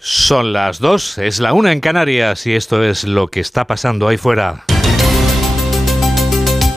Son las dos, es la una en Canarias y esto es lo que está pasando ahí fuera.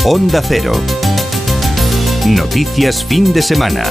Onda Cero. Noticias fin de semana.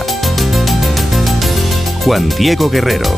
Juan Diego Guerrero.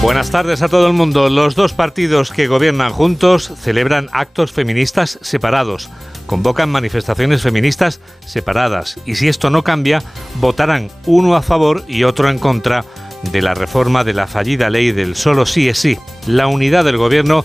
Buenas tardes a todo el mundo. Los dos partidos que gobiernan juntos celebran actos feministas separados, convocan manifestaciones feministas separadas y si esto no cambia, votarán uno a favor y otro en contra de la reforma de la fallida ley del solo sí es sí. La unidad del gobierno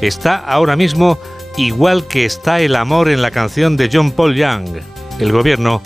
está ahora mismo igual que está el amor en la canción de John Paul Young. El gobierno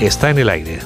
está en el aire.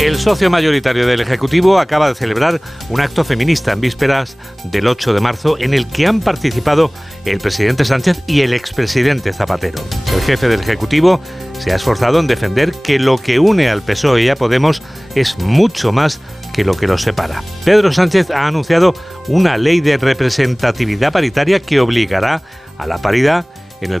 El socio mayoritario del Ejecutivo acaba de celebrar un acto feminista en vísperas del 8 de marzo en el que han participado el presidente Sánchez y el expresidente Zapatero. El jefe del Ejecutivo se ha esforzado en defender que lo que une al PSOE y a Podemos es mucho más que lo que los separa. Pedro Sánchez ha anunciado una ley de representatividad paritaria que obligará a la paridad en el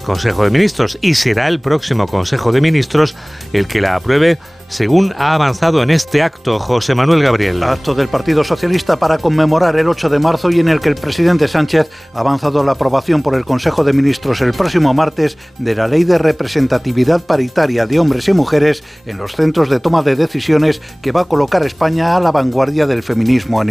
Consejo de Ministros y será el próximo Consejo de Ministros el que la apruebe según ha avanzado en este acto José Manuel Gabriel. Acto del Partido Socialista para conmemorar el 8 de marzo y en el que el presidente Sánchez ha avanzado la aprobación por el Consejo de Ministros el próximo martes de la Ley de Representatividad Paritaria de Hombres y Mujeres en los centros de toma de decisiones que va a colocar España a la vanguardia del feminismo en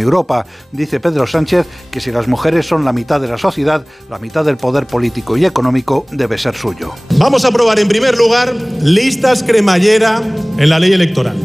Europa. Dice Pedro Sánchez que si las mujeres son la mitad de la sociedad, la mitad del poder político y económico debe ser suyo. Vamos a aprobar en primer lugar listas cremallera en la ley electoral.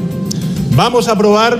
Vamos a aprobar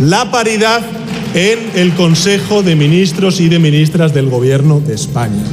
la paridad en el Consejo de Ministros y de Ministras del Gobierno de España.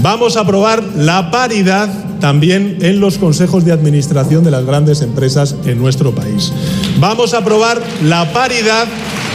Vamos a aprobar la paridad también en los consejos de administración de las grandes empresas en nuestro país. Vamos a aprobar la paridad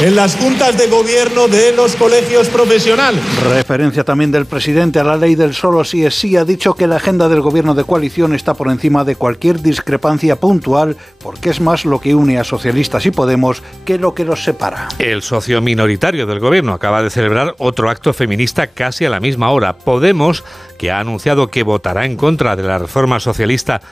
en las juntas de gobierno de los colegios profesionales. Referencia también del presidente a la ley del solo sí es sí. Ha dicho que la agenda del gobierno de coalición está por encima de cualquier discrepancia puntual porque es más lo que une a socialistas y Podemos que lo que los separa. El socio minoritario del gobierno acaba de celebrar otro acto feminista casi a la misma hora. Podemos, que ha anunciado que votará en contra de la reforma socialista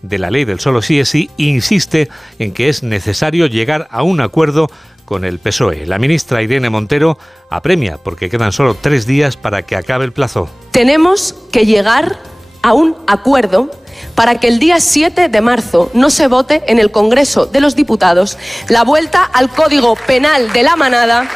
de la ley del solo sí es sí, insiste en que es necesario llegar a un acuerdo con el PSOE. La ministra Irene Montero apremia porque quedan solo tres días para que acabe el plazo. Tenemos que llegar a un acuerdo para que el día 7 de marzo no se vote en el Congreso de los Diputados la vuelta al Código Penal de la Manada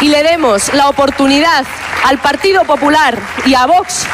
y le demos la oportunidad al Partido Popular y a Vox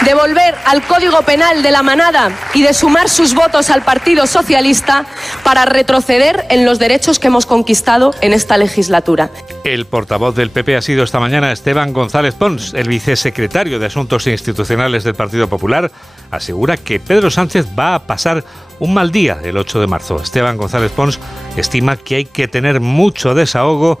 de volver al Código Penal de la manada y de sumar sus votos al Partido Socialista para retroceder en los derechos que hemos conquistado en esta legislatura. El portavoz del PP ha sido esta mañana Esteban González Pons, el vicesecretario de Asuntos Institucionales del Partido Popular, asegura que Pedro Sánchez va a pasar un mal día el 8 de marzo. Esteban González Pons estima que hay que tener mucho desahogo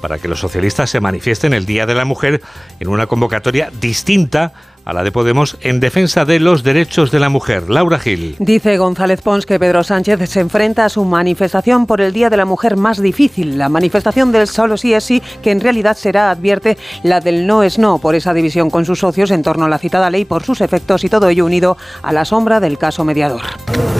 para que los socialistas se manifiesten el Día de la Mujer en una convocatoria distinta a la de Podemos en defensa de los derechos de la mujer. Laura Gil. Dice González Pons que Pedro Sánchez se enfrenta a su manifestación por el Día de la Mujer más difícil, la manifestación del solo sí es sí, que en realidad será, advierte, la del no es no, por esa división con sus socios en torno a la citada ley, por sus efectos y todo ello unido a la sombra del caso mediador.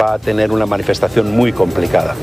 Va a tener una manifestación muy complicada.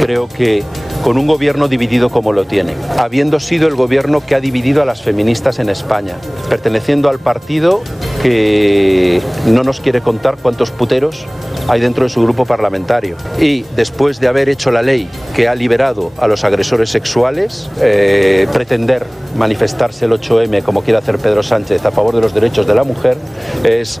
Creo que con un gobierno dividido como lo tiene, habiendo sido el gobierno que ha dividido a las feministas en España, perteneciendo al partido que no nos quiere contar cuántos puteros hay dentro de su grupo parlamentario. Y después de haber hecho la ley que ha liberado a los agresores sexuales, eh, pretender manifestarse el 8M como quiere hacer Pedro Sánchez a favor de los derechos de la mujer es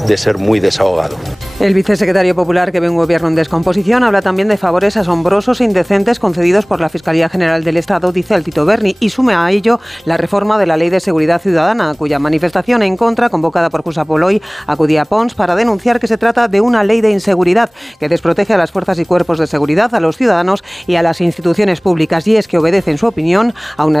de ser muy desahogado. El vicesecretario popular que ve un gobierno en descomposición habla también de favores asombrosos e indecentes concedidos por la Fiscalía General del Estado, dice el Tito Berni, y sume a ello la reforma de la Ley de Seguridad Ciudadana, cuya manifestación en contra, convocada por Jusapoloy, acudía a Pons para denunciar que se trata de una ley de inseguridad que desprotege a las fuerzas y cuerpos de seguridad, a los ciudadanos y a las instituciones públicas, y es que obedece, en su opinión, a una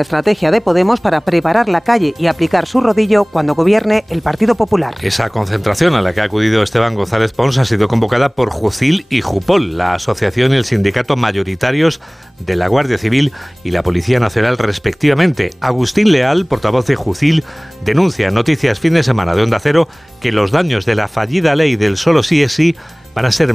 estrategia de Podemos para preparar la calle y aplicar su rodillo cuando gobierne el Partido Popular. Esa concentración a la que ha acudido Esteban González Pons Ha sido convocada por Jucil y Jupol, la asociación y el sindicato mayoritarios de la Guardia Civil y la Policía Nacional respectivamente. Agustín Leal, portavoz de Jucil, denuncia en Noticias Fin de Semana de Onda Cero que los daños de la fallida ley del solo sí es sí van a ser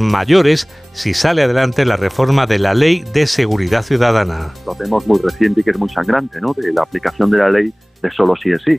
mayores si sale adelante la reforma de la Ley de Seguridad Ciudadana. Lo vemos muy reciente y que es muy sangrante, ¿no? De la aplicación de la ley de solo sí es sí.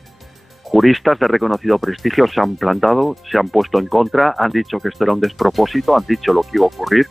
Juristas de reconocido prestigio se han plantado, se han puesto en contra, han dicho que esto era un despropósito, han dicho lo que iba a ocurrir.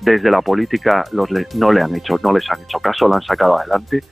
Desde la política los no le han hecho, no les han hecho caso, lo han sacado adelante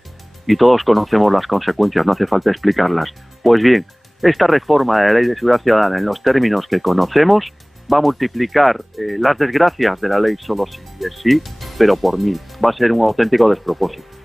y todos conocemos las consecuencias, no hace falta explicarlas. Pues bien, esta reforma de la Ley de Seguridad Ciudadana en los términos que conocemos va a multiplicar eh, las desgracias de la ley solo si es sí, pero por mil. Va a ser un auténtico despropósito.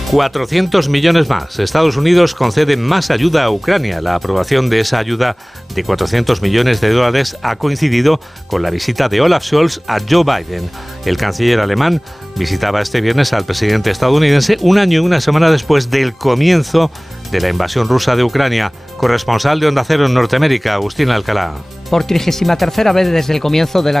400 millones más. Estados Unidos concede más ayuda a Ucrania. La aprobación de esa ayuda de 400 millones de dólares ha coincidido con la visita de Olaf Scholz a Joe Biden. El canciller alemán visitaba este viernes al presidente estadounidense un año y una semana después del comienzo de la invasión rusa de Ucrania. Corresponsal de Onda Cero en Norteamérica, Agustín Alcalá. Por 33 vez desde el comienzo de la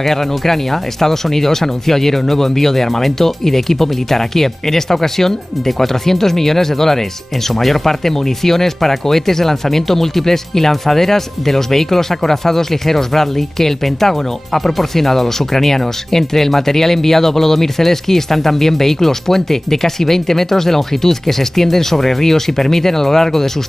guerra en Ucrania, Estados Unidos anunció ayer un nuevo envío de armamento y de equipo militar a Kiev. En esta ocasión, de 400 millones de dólares, en su mayor parte municiones para cohetes de lanzamiento múltiples y lanzaderas de los vehículos acorazados ligeros Bradley que el Pentágono ha proporcionado a los ucranianos. Entre el material enviado a Volodymyr Zelensky están también vehículos puente de casi 20 metros de longitud que se extienden sobre ríos y permiten a lo largo de sus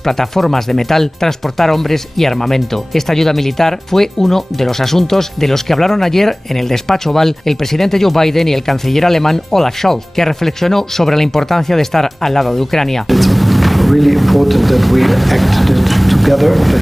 plataformas de metal transportar hombres y armamento. Esta ayuda militar fue uno de los asuntos de los que hablaron ayer en el despacho Oval el presidente Joe Biden y el canciller alemán Olaf Scholz, que reflexionó sobre la importancia de estar al lado de Ucrania.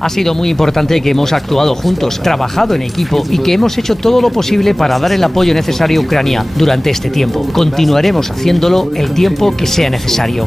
Ha sido muy importante que hemos actuado juntos, trabajado en equipo y que hemos hecho todo lo posible para dar el apoyo necesario a Ucrania durante este tiempo. Continuaremos haciéndolo el tiempo que sea necesario.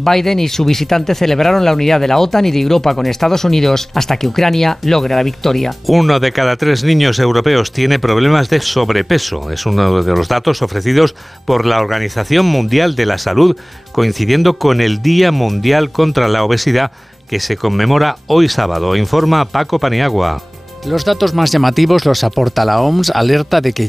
Biden y su visitante celebraron la unidad de la OTAN y de Europa con Estados Unidos hasta que Ucrania logre la victoria. Uno de cada tres niños europeos tiene problemas de sobrepeso. Es uno de los datos ofrecidos por la Organización Mundial de la Salud, coincidiendo con el Día Mundial contra la Obesidad que se conmemora hoy sábado, informa Paco Paniagua. Los datos más llamativos los aporta la OMS, alerta de que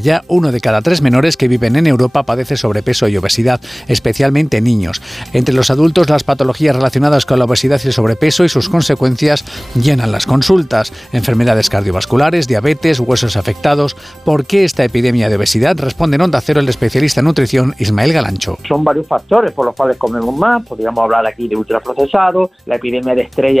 ya uno de cada tres menores que viven en Europa padece sobrepeso y obesidad, especialmente niños. Entre los adultos, las patologías relacionadas con la obesidad y el sobrepeso y sus consecuencias llenan las consultas. Enfermedades cardiovasculares, diabetes, huesos afectados. ¿Por qué esta epidemia de obesidad? Responde en Onda Cero el especialista en nutrición Ismael Galancho. Son varios factores por los cuales comemos más. Podríamos hablar aquí de ultraprocesados, la epidemia de estrés y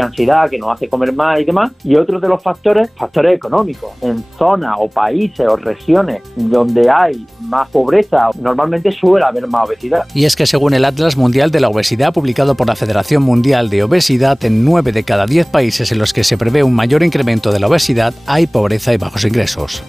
ansiedad que nos hace comer más y demás. Y otros de los factores, factores económicos. En zonas o países o regiones donde hay más pobreza, normalmente suele haber más obesidad. Y es que según el Atlas Mundial de la Obesidad, publicado por la Federación Mundial de Obesidad, en 9 de cada 10 países en los que se prevé un mayor incremento de la obesidad hay pobreza y bajos ingresos.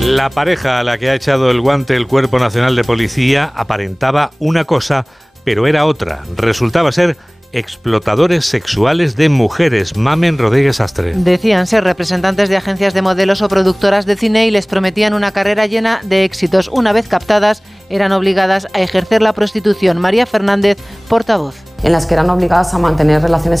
La pareja a la que ha echado el guante el Cuerpo Nacional de Policía aparentaba una cosa, pero era otra. Resultaba ser explotadores sexuales de mujeres. Mamen Rodríguez Astre. Decían ser representantes de agencias de modelos o productoras de cine y les prometían una carrera llena de éxitos. Una vez captadas, eran obligadas a ejercer la prostitución. María Fernández, portavoz. En las que eran obligadas a mantener relaciones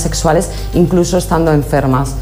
sexuales incluso estando enfermas.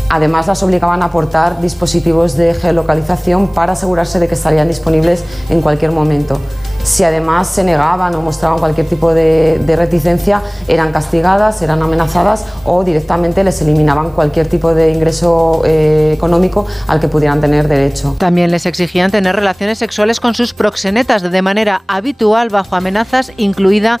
Además, las obligaban a aportar dispositivos de geolocalización para asegurarse de que estarían disponibles en cualquier momento. Si además se negaban o mostraban cualquier tipo de, reticencia, eran castigadas, eran amenazadas o directamente les eliminaban cualquier tipo de ingreso eh, económico al que pudieran tener derecho. También les exigían tener relaciones sexuales con sus proxenetas de manera habitual bajo amenazas, incluida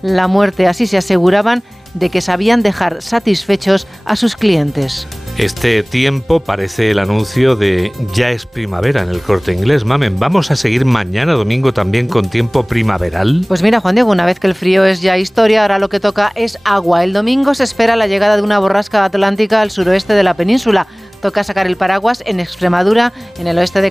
la muerte. Así se aseguraban de que sabían dejar satisfechos a sus clientes. Este tiempo parece el anuncio de ya es primavera en el corte inglés. Mamen, ¿vamos a seguir mañana domingo también con tiempo primaveral? Pues mira, Juan Diego, una vez que el frío es ya historia, ahora lo que toca es agua. El domingo se espera la llegada de una borrasca atlántica al suroeste de la península. Toca sacar el paraguas en Extremadura, en el oeste de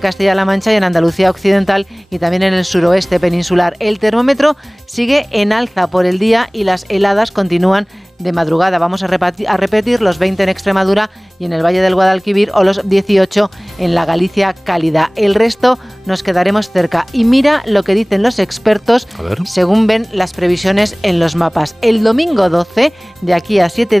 Castilla-La Mancha y en Andalucía Occidental y también en el suroeste peninsular. El termómetro sigue en alza por el día y las heladas continúan de madrugada. Vamos a repetir, a repetir, los 20 en Extremadura y en el Valle del Guadalquivir o los 18 en la Galicia cálida. El resto nos quedaremos cerca. Y mira lo que dicen los expertos según ven las previsiones en los mapas. El domingo 12, de aquí a 7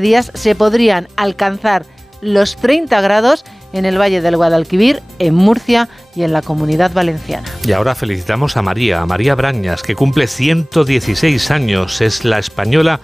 días, se podrían alcanzar los 30 grados en el Valle del Guadalquivir, en Murcia y en la Comunidad Valenciana. Y ahora felicitamos a María, a María Brañas, que cumple 116 años. Es la española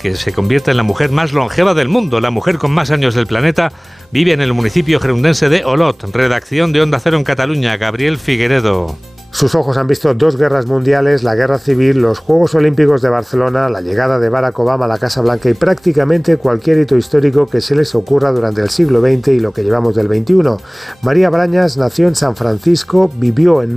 que se convierte en la mujer más longeva del mundo, la mujer con más años del planeta, vive en el municipio gerundense de Olot. Redacción de Onda Cero en Cataluña, Gabriel Figueredo. Sus ojos han visto dos guerras mundiales, la guerra civil, los Juegos Olímpicos de Barcelona, la llegada de Barack Obama a la Casa Blanca y prácticamente cualquier hito histórico que se les ocurra durante el siglo XX y lo que llevamos del XXI. María Brañas nació en San Francisco, vivió en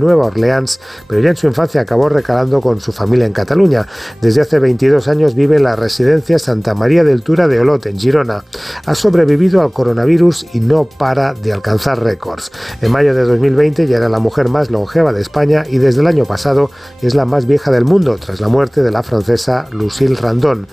Nueva Orleans, pero ya en su infancia acabó recalando con su familia en Cataluña. Desde hace 22 años vive en la residencia Santa María del Tura de Olot, en Girona. Ha sobrevivido al coronavirus y no para de alcanzar récords. En mayo de 2020 ya era la mujer más longeva de España y desde el año pasado es la más vieja del mundo tras la muerte de la francesa Lucille Randon.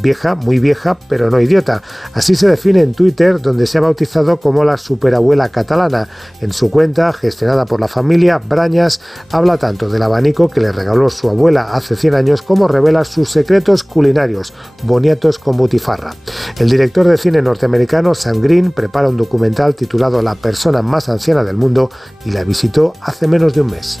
Vieja, muy vieja, pero no idiota. Así se define en Twitter, donde se ha bautizado como la superabuela catalana. En su cuenta, gestionada por la familia, Brañas habla tanto del abanico que le regaló su abuela hace 100 años como revela sus secretos culinarios, boniatos con butifarra. El director de cine norteamericano Sam Green prepara un documental titulado La persona más anciana del mundo y la visitó hace menos de un mes.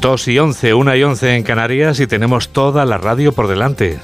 2 y 11, 1 y 11 en Canarias y tenemos toda la radio por delante.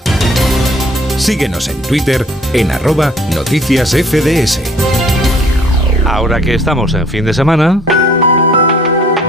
Síguenos en Twitter en arroba noticias FDS. Ahora que estamos en fin de semana...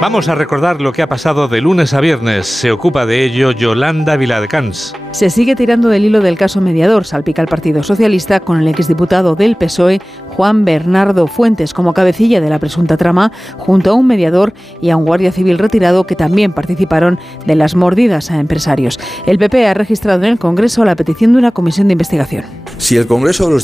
Vamos a recordar lo que ha pasado de lunes a viernes. Se ocupa de ello Yolanda Viladecans. Se sigue tirando del hilo del caso mediador, salpica el Partido Socialista con el exdiputado del PSOE, Juan Bernardo Fuentes, como cabecilla de la presunta trama, junto a un mediador y a un guardia civil retirado que también participaron de las mordidas a empresarios. El PP ha registrado en el Congreso la petición de una comisión de investigación. Si el Congreso de los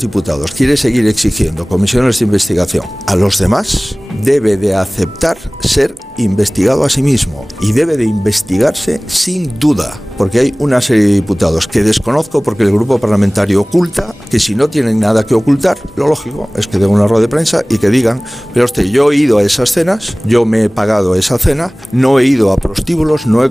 Diputados quiere seguir exigiendo comisiones de investigación a los demás, debe de aceptar ser investigado a sí mismo y debe de investigarse sin duda, porque hay una serie de diputados que desconozco porque el grupo parlamentario oculta, que si no tienen nada que ocultar, lo lógico es que den una rueda de prensa y que digan, pero usted, yo he ido a esas cenas, yo me he pagado esa cena, no he ido a prostíbulos, no he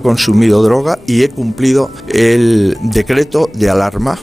consumido droga y he cumplido el decreto de alarma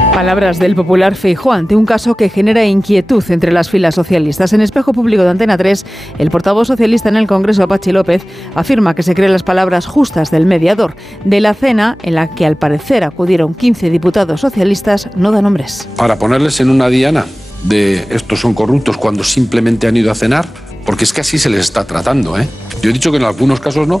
Palabras del popular Feijóo ante un caso que genera inquietud entre las filas socialistas. En espejo público de Antena 3, el portavoz socialista en el Congreso, Pachi López, afirma que se creen las palabras justas del mediador de la cena en la que al parecer acudieron 15 diputados socialistas, no da nombres. Para ponerles en una diana de estos son corruptos cuando simplemente han ido a cenar, porque es que así se les está tratando. ¿eh? Yo he dicho que en algunos casos no,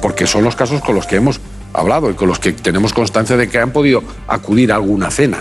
porque son los casos con los que hemos hablado y con los que tenemos constancia de que han podido acudir a alguna cena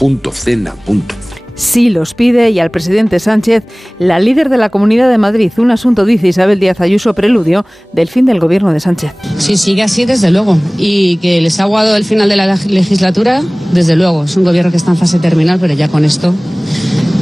punto, cena, punto. Sí los pide y al presidente Sánchez, la líder de la Comunidad de Madrid, un asunto, dice Isabel Díaz Ayuso, preludio del fin del gobierno de Sánchez. Si sigue así, desde luego. Y que les ha aguado el final de la legislatura, desde luego. Es un gobierno que está en fase terminal, pero ya con esto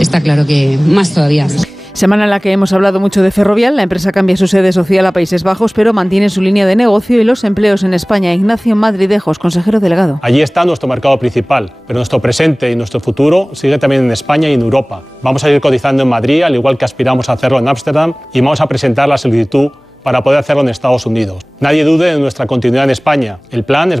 está claro que más todavía. Semana en la que hemos hablado mucho de Ferrovial, la empresa cambia su sede social a Países Bajos, pero mantiene su línea de negocio y los empleos en España. Ignacio Madridejos, consejero delegado. Allí está nuestro mercado principal, pero nuestro presente y nuestro futuro sigue también en España y en Europa. Vamos a ir cotizando en Madrid, al igual que aspiramos a hacerlo en Ámsterdam, y vamos a presentar la solicitud para poder hacerlo en Estados Unidos. Nadie dude de nuestra continuidad en España. El plan es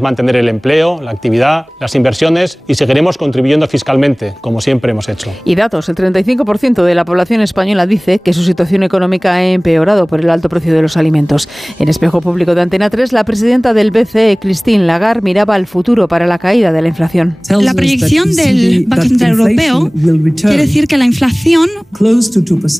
mantener el empleo, la actividad, las inversiones y seguiremos contribuyendo fiscalmente, como siempre hemos hecho. Y datos, el 35% de la población española dice que su situación económica ha empeorado por el alto precio de los alimentos. En espejo público de Antena 3, la presidenta del BCE, Christine Lagarde, miraba al futuro para la caída de la inflación. La proyección del Banco Central Europeo quiere decir que la inflación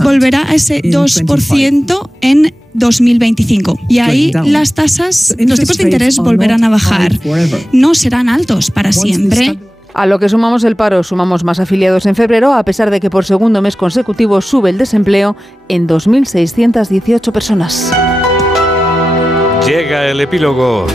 volverá a ese 2% en 2025. Y ahí las tasas, los tipos de interés volverán a bajar. No serán altos para siempre. A lo que sumamos el paro, sumamos más afiliados en febrero, a pesar de que por segundo mes consecutivo sube el desempleo en 2.618 personas. Llega el epílogo.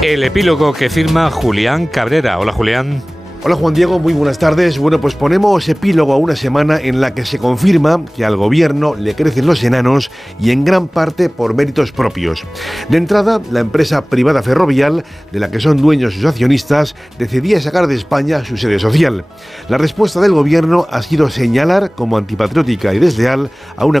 El epílogo que firma Julián Cabrera. Hola Julián. Hola Juan Diego, muy buenas tardes. Bueno, pues ponemos epílogo a una semana en la que se confirma que al gobierno le crecen los enanos y en gran parte por méritos propios. De entrada, la empresa privada ferrovial, de la que son dueños sus accionistas, decidía sacar de España su sede social. La respuesta del gobierno ha sido señalar como antipatriótica y desleal a una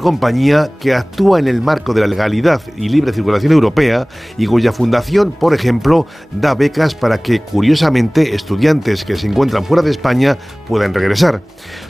compañía que actúa en el marco de la legalidad y libre circulación europea y cuya fundación, por ejemplo, da becas para que, curiosamente, estudiantes que se encuentran fuera de España puedan regresar.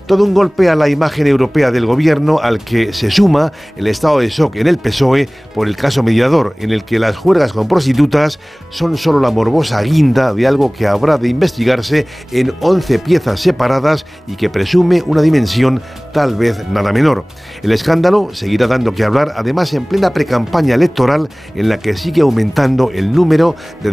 Todo un golpe a la imagen europea del gobierno al que se suma el estado de shock en el PSOE por el caso mediador, en el que las juergas con prostitutas son solo la morbosa guinda de algo que habrá de investigarse en 11 piezas separadas y que presume una dimensión tal vez nada menor. El escándalo seguirá dando que hablar, además en plena precampaña electoral en la que sigue aumentando el número de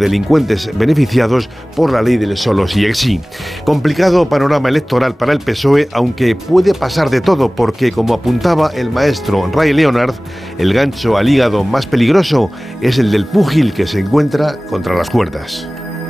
delincuentes beneficiados por la ley del solo sí ex sí. Complicado panorama electoral para el PSOE, aunque puede pasar de todo porque, como apuntaba el maestro Ray Leonard, el gancho al hígado más peligroso es el del púgil que se encuentra contra las cuerdas.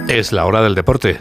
Es la hora del deporte.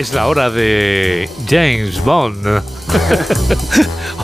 Es la hora de James Bond.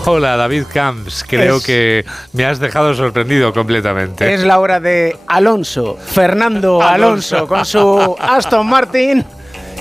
Hola David Camps, creo Es- que me has dejado sorprendido completamente. Es la hora de Alonso, Fernando Alonso. Con su Aston Martin,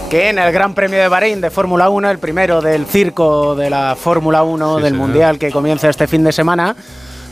que en el Gran Premio de Bahrein de Fórmula 1, el primero del circo de la Fórmula 1 Sí, del señor. Mundial que comienza este fin de semana,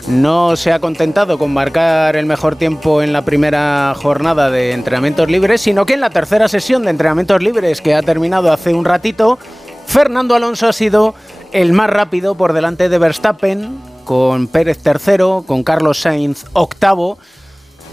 no se ha contentado con marcar el mejor tiempo en la primera jornada de entrenamientos libres, sino que en la tercera sesión de entrenamientos libres que ha terminado hace un ratito, Fernando Alonso ha sido el más rápido por delante de Verstappen, con Pérez tercero, con Carlos Sainz octavo.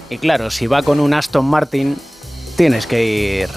Y claro, si va con un Aston Martin, tienes que ir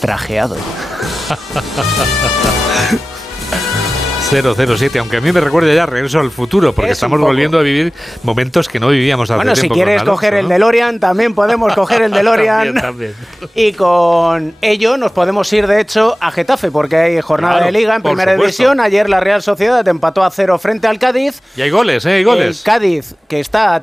trajeado. 007, aunque a mí me recuerda ya Regreso al Futuro, porque Es estamos volviendo a vivir momentos que no vivíamos hace Bueno, si quieres Alonso, coger el. DeLorean, también podemos coger el DeLorean. También, también. Y con ello nos podemos ir, de hecho, a Getafe, porque hay jornada Claro, de liga en primera supuesto. división. Ayer la Real Sociedad empató a cero frente al Cádiz. Y hay goles, ¿eh? Hay goles. El Cádiz, que está a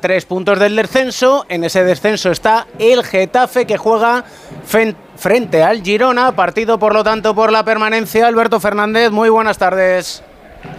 tres puntos del descenso. En ese descenso está el Getafe, que juega fen- frente al Girona. Partido, por lo tanto, por la permanencia. Alberto Fernández, muy buenas tardes.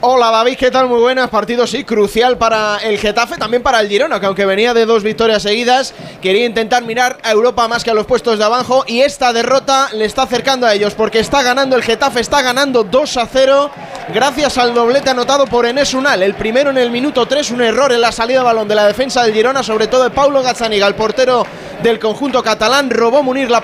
Hola David, ¿qué tal? Muy buenas. Partido sí, crucial para el Getafe, también para el Girona, que aunque venía de dos victorias seguidas, quería intentar mirar a Europa más que a los puestos de abajo y esta derrota le está acercando a ellos porque está ganando el Getafe, está ganando 2 a 0 gracias al doblete anotado por Enes Unal. El primero en el minuto 3, un error en la salida de balón de la defensa del Girona, sobre todo de Paulo Gazzaniga, el portero del conjunto catalán, robó Munir la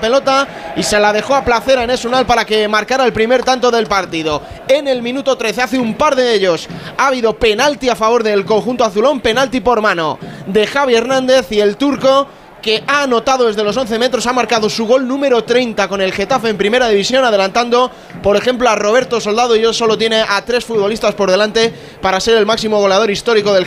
pelota y se la dejó a placer a Enes Unal para que marcara el primer tanto del partido. En el minuto 13, hace un par de ellos, ha habido penalti a favor del conjunto azulón, penalti por mano de Javi Hernández y el turco que ha anotado desde los 11 metros, ha marcado su gol número 30 con el Getafe en primera división, adelantando, por ejemplo, a Roberto Soldado y hoy solo tiene a tres futbolistas por delante para ser el máximo goleador histórico del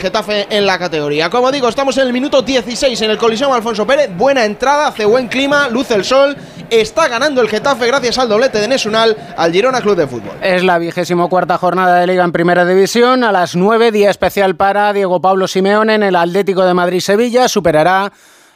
Getafe en la categoría. Como digo, estamos en el minuto 16 en el Coliseo Alfonso Pérez, buena entrada, hace buen clima, luce el sol, está ganando el Getafe gracias al doblete de Nesunal al Girona Club de Fútbol. Es la vigésimo cuarta jornada de Liga en Primera División. A las 9, día especial para Diego Pablo Simeone en el Atlético de Madrid-Sevilla. Superará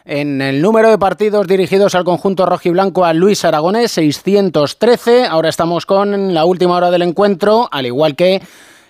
en el número de partidos dirigidos al conjunto rojiblanco a Luis Aragonés, 613. Ahora estamos con la última hora del encuentro, al igual que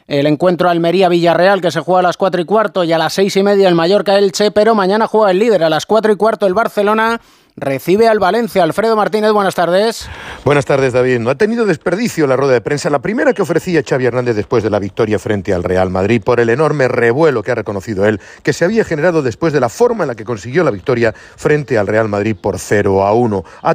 el encuentro Almería-Villarreal que se juega a las 4 y cuarto y a las 6 y media el Mallorca-Elche, pero mañana juega el líder a las 4 y cuarto el Barcelona. Recibe al Valencia. Alfredo Martínez, buenas tardes. Buenas tardes, David. No ha tenido desperdicio la rueda de prensa, la primera que ofrecía Xavi Hernández después de la victoria frente al Real Madrid por el enorme revuelo que ha reconocido él, que se había generado después de la forma en la que consiguió la victoria frente al Real Madrid por 0 a 1. Ha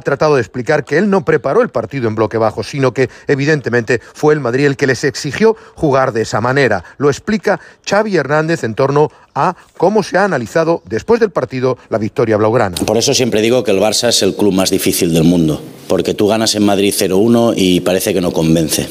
tratado de explicar que él no preparó el partido en bloque bajo, sino que evidentemente fue el Madrid el que les exigió jugar de esa manera. Lo explica Xavi Hernández en torno a cómo se ha analizado después del partido la victoria blaugrana. Por eso siempre digo que el Barça es el club más difícil del mundo, porque tú ganas en Madrid 0-1 y parece que no convence,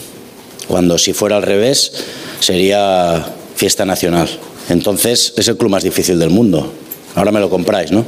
cuando si fuera al revés sería fiesta nacional. Entonces es el club más difícil del mundo. Ahora me lo compráis, ¿no?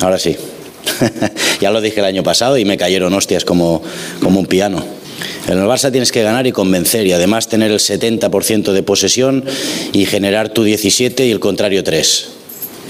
Ahora sí. ya lo dije el año pasado y me cayeron hostias como, como un piano. En el Barça tienes que ganar y convencer y además tener el 70% de posesión y generar tu 17 y el contrario 3.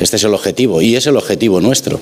Este es el objetivo y es el objetivo nuestro.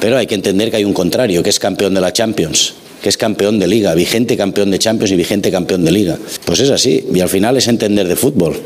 Pero hay que entender que hay un contrario, que es campeón de la Champions, que es campeón de liga, vigente campeón de Champions y vigente campeón de liga. Pues es así y al final es entender de fútbol.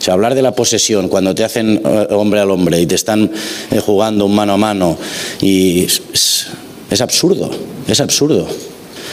O sea, hablar de la posesión cuando te hacen eh, hombre al hombre y te están eh, jugando un mano a mano y es, absurdo, es absurdo.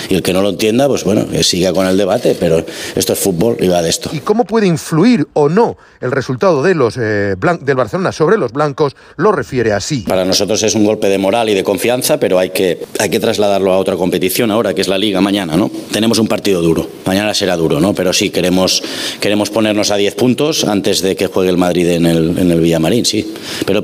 Y el que no lo entienda, pues bueno, que siga con el debate, pero esto es fútbol y va de esto. ¿Y cómo puede influir o no el resultado de los, eh, del Barcelona sobre los blancos? Lo refiere así. Para nosotros es un golpe de moral y de confianza, pero hay que, hay que trasladarlo a otra competición ahora, que es la Liga mañana, ¿no? Tenemos un partido duro, mañana será duro, ¿no? Pero sí, queremos, queremos ponernos a 10 puntos antes de que juegue el Madrid en el, en el Villamarín, sí. Pero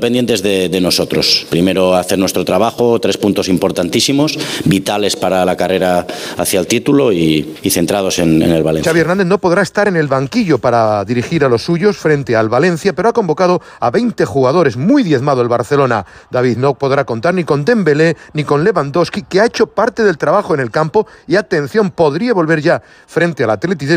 pendientes de, de nosotros. Primero hacer nuestro trabajo, tres puntos importantísimos, vitales para la carrera hacia el título y, centrados en, en, el Valencia. Xavi Hernández no podrá estar en el banquillo para dirigir a los suyos frente al Valencia, pero ha convocado a 20 jugadores, muy diezmado el Barcelona. David no podrá contar ni con Dembélé ni con Lewandowski, que ha hecho parte del trabajo en el campo y atención, podría volver ya frente al Atleti de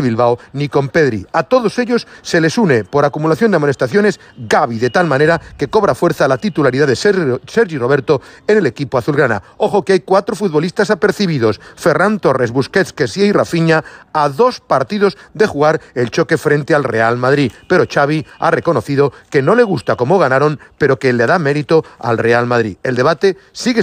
Bilbao, ni con Pedri. A todos ellos se les une por acumulación de amonestaciones Gaby, de tal manera que cobra fuerza la titularidad de Sergi Roberto en el equipo azulgrana. Ojo que hay cuatro futbolistas apercibidos, Ferran Torres, Busquets, Kessie y Rafinha, a dos partidos de jugar el choque frente al Real Madrid. Pero Xavi ha reconocido que no le gusta cómo ganaron, pero que le da mérito al Real Madrid. El debate sigue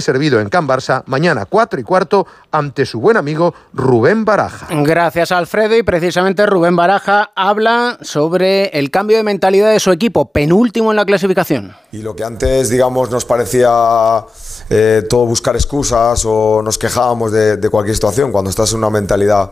servido en Can Barça mañana 4 y cuarto ante su buen amigo Rubén Baraja. Gracias Alfredo y precisamente Rubén Baraja habla sobre el cambio de mentalidad de su equipo, penúltimo en la clasificación. Y lo que antes, digamos, nos parecía eh, todo buscar excusas o nos quejábamos de, de, cualquier situación, cuando estás en una mentalidad,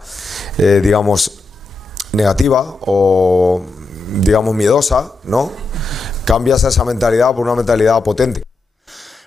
eh, digamos, negativa o, digamos, miedosa, ¿no? Cambias esa mentalidad por una mentalidad potente.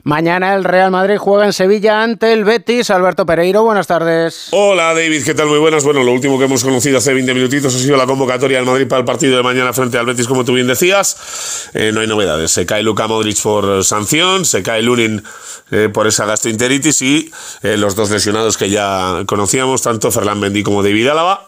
Mañana el Real Madrid juega en Sevilla ante el Betis. Alberto Pereiro, buenas tardes. Hola David, ¿qué tal? Muy buenas. Bueno, lo último que hemos conocido hace 20 minutitos ha sido la convocatoria del Madrid para el partido de mañana frente al Betis, como tú bien decías. Eh, no hay novedades. Se cae Luka Modric por sanción, se cae Lunin eh, por esa gastroenteritis y eh, los dos lesionados que ya conocíamos, tanto Ferland Mendy como David Álava.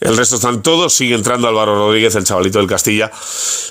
El resto están todos. Sigue entrando Álvaro Rodríguez, el chavalito del Castilla.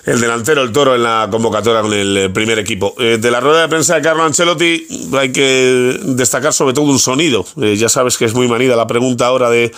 El delantero, el toro, en la convocatoria con el primer equipo. de la rueda de prensa Carlo Ancelotti hay que destacar sobre todo un sonido. Eh, ya sabes que es muy manida la pregunta ahora de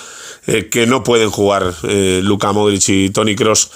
eh, que no pueden jugar eh, Luka Modric y Tony Cross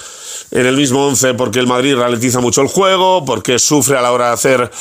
en el mismo 11 porque el Madrid ralentiza mucho el juego, porque sufre a la hora de hacer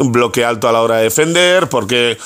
un bloque alto a la hora de defender, porque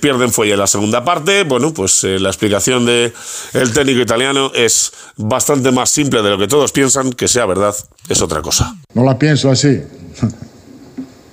pierden fuelle en la segunda parte. Bueno, pues la explicación del el técnico italiano es bastante más simple de lo que todos piensan, que sea verdad, es otra cosa. No la pienso así.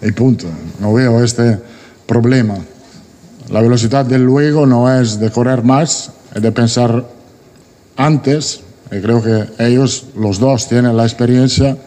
y punto. No veo este problema. La velocidad del luego no es de correr más, es de pensar antes. Y creo que ellos, los dos, tienen la experiencia,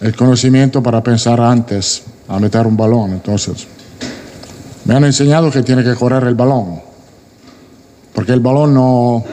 el conocimiento para pensar antes a meter un balón. Entonces, me han enseñado que tiene que correr el balón. Porque el balón no,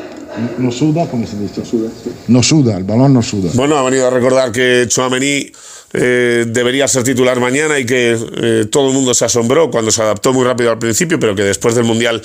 no suda, ¿cómo se dice? No suda, el balón no suda. Bueno, ha venido a recordar que Chouameni eh, debería ser titular mañana y que eh, todo el mundo se asombró cuando se adaptó muy rápido al principio, pero que después del Mundial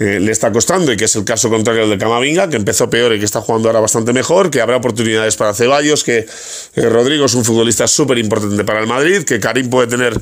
eh, le está costando y que es el caso contrario al de Camavinga, que empezó peor y que está jugando ahora bastante mejor, que habrá oportunidades para Ceballos, que Rodrigo es un futbolista súper importante para el Madrid, que Karim puede tener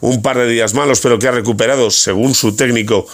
un par de días malos, pero que ha recuperado, según su técnico,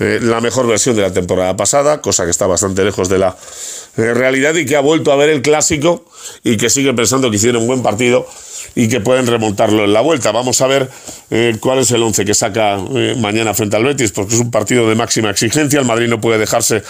la mejor versión de la temporada pasada, cosa que está bastante lejos de la realidad y que ha vuelto a ver el clásico y que sigue pensando que hicieron un buen partido y que pueden remontarlo en la vuelta. Vamos a ver eh, cuál es el once que saca eh, mañana frente al Betis, porque es un partido de máxima exigencia. El Madrid no puede dejarse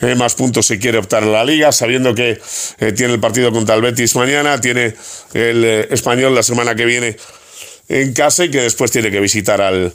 eh, más puntos si quiere optar a la liga, sabiendo que tiene el partido contra el Betis mañana, tiene el español la semana que viene en casa y que después tiene que visitar al,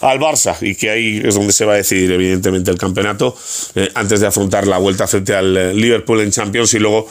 al Barça y que ahí es donde se va a decidir evidentemente el campeonato antes de afrontar la vuelta frente al Liverpool en Champions y luego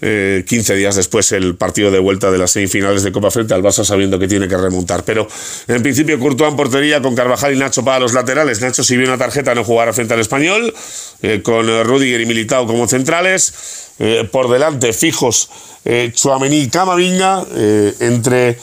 15 eh, días después el partido de vuelta de las semifinales de Copa frente al Barça sabiendo que tiene que remontar. Pero en principio Courtois en portería con Carvajal y Nacho para los laterales. Nacho si vio una tarjeta no jugará frente al Español eh, con Rudiger y Militao como centrales. Eh, por delante fijos Chuamení y Camavinga entre...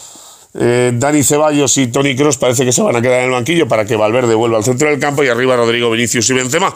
Dani Ceballos y Tony Cross parece que se van a quedar en el banquillo para que Valverde vuelva al centro del campo y arriba Rodrigo Vinicius y Benzema.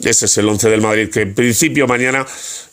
Ese es el once del Madrid que en principio mañana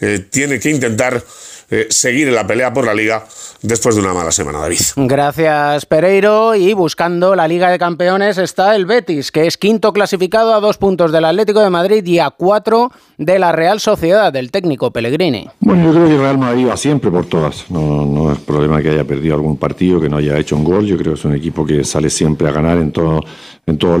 eh, tiene que intentar eh, seguir en la pelea por la liga después de una mala semana, David. Gracias, Pereiro. Y buscando la Liga de Campeones está el Betis, que es quinto clasificado a dos puntos del Atlético de Madrid y a cuatro de la Real Sociedad, del técnico Pellegrini. Bueno, yo creo que el Real Madrid va siempre por todas. No, no es problema que haya perdido algún partido, que no haya hecho un gol. Yo creo que es un equipo que sale siempre a ganar en, todo, en todos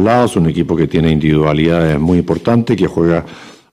lados, un equipo que tiene individualidades muy importantes, que juega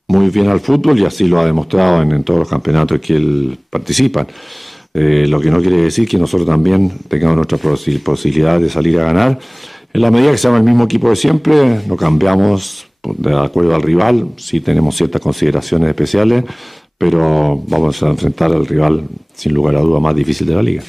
muy bien al fútbol y así lo ha demostrado en, todos los campeonatos que él participa. Eh, lo que no quiere decir que nosotros también tengamos nuestra posibilidad de salir a ganar. En la medida que seamos el mismo equipo de siempre, no cambiamos de acuerdo al rival, sí tenemos ciertas consideraciones especiales, pero vamos a enfrentar al rival sin lugar a duda más difícil de la liga.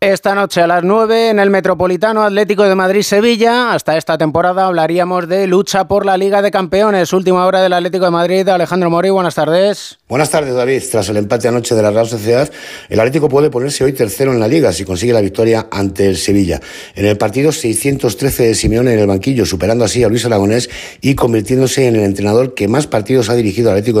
Esta noche a las 9 en el Metropolitano Atlético de Madrid-Sevilla. Hasta esta temporada hablaríamos de lucha por la Liga de Campeones. Última hora del Atlético de Madrid. Alejandro Mori, buenas tardes. Buenas tardes, David. Tras el empate anoche de la Real Sociedad, el Atlético puede ponerse hoy tercero en la Liga si consigue la victoria ante el Sevilla. En el partido 613 de Simeone en el banquillo, superando así a Luis Aragonés y convirtiéndose en el entrenador que más partidos ha dirigido al Atlético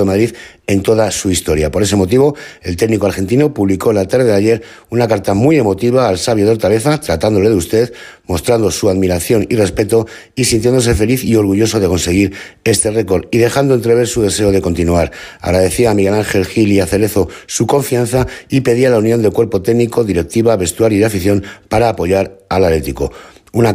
de Madrid en toda su historia. Por ese motivo, el técnico argentino publicó la tarde de ayer una carta muy emotiva al sabio de Hortaleza, tratándole de usted, mostrando su admiración y respeto y sintiéndose feliz y orgulloso de conseguir este récord y dejando entrever su deseo de continuar. Agradecía a Miguel Ángel Gil y a Cerezo su confianza y pedía la unión del cuerpo técnico, directiva, vestuario y de afición para apoyar al Atlético. Una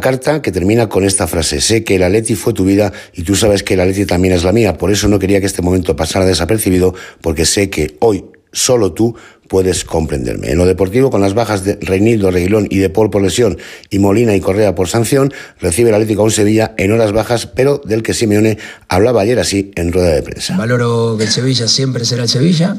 carta que termina con esta frase, sé que el Atleti fue tu vida y tú sabes que el Atleti también es la mía, por eso no quería que este momento pasara desapercibido, porque sé que hoy solo tú puedes comprenderme. En lo deportivo, con las bajas de Reinildo, Reguilón y De Paul por lesión y Molina y Correa por sanción, recibe el Atlético a un Sevilla en horas bajas, pero del que Simeone hablaba ayer así en rueda de prensa. Valoro que el Sevilla siempre será el Sevilla,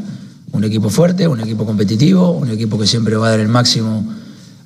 un equipo fuerte, un equipo competitivo, un equipo que siempre va a dar el máximo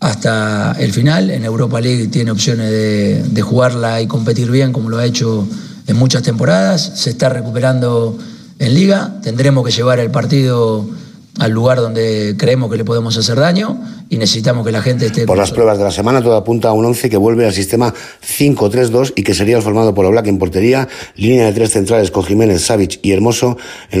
hasta el final. En Europa League tiene opciones de, de jugarla y competir bien como lo ha hecho en muchas temporadas. Se está recuperando en liga. Tendremos que llevar el partido al lugar donde creemos que le podemos hacer daño y necesitamos que la gente esté... Por las pruebas de la semana todo apunta a un 11 que vuelve al sistema 5-3-2 y que sería formado por Oblak en portería, línea de tres centrales con Jiménez, Savic y Hermoso, en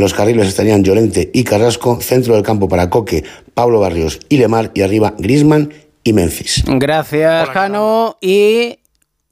los carriles estarían Llorente y Carrasco, centro del campo para Coque, Pablo Barrios y Lemar y arriba Grisman y Memphis. Gracias, Jano. Y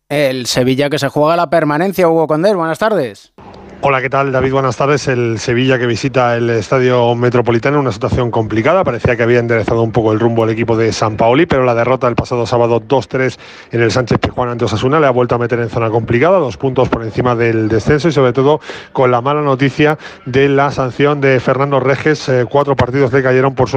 el Sevilla que se juega la permanencia, Hugo Condés, buenas tardes. Hola, ¿qué tal? David, buenas tardes. El Sevilla que visita el Estadio Metropolitano, una situación complicada. Parecía que había enderezado un poco el rumbo al equipo de San Paoli, pero la derrota el pasado sábado 2-3 en el Sánchez Pizjuán ante Osasuna le ha vuelto a meter en zona complicada, dos puntos por encima del descenso y sobre todo con la mala noticia de la sanción de Fernando Reges. Eh, cuatro partidos le cayeron por su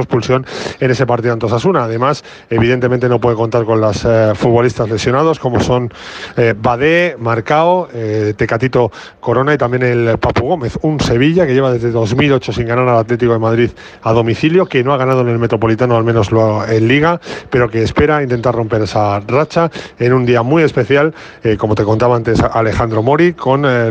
expulsión en ese partido ante Osasuna. Además, evidentemente no puede contar con las eh, futbolistas lesionados como son eh, Badé, Marcao, eh, Tecatito Corona y también el Papu Gómez, un Sevilla que lleva desde 2008 sin ganar al Atlético de Madrid a domicilio, que no ha ganado en el Metropolitano, al menos en Liga, pero que espera intentar romper esa racha en un día muy especial, eh, como te contaba antes Alejandro Mori, con eh,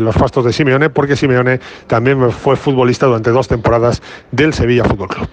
los fastos de Simeone, porque Simeone también fue futbolista durante dos temporadas del Sevilla Fútbol Club.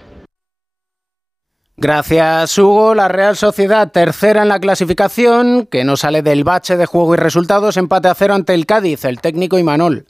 Gracias, Hugo. La Real Sociedad, tercera en la clasificación, que no sale del bache de juego y resultados, empate a cero ante el Cádiz, el técnico Imanol.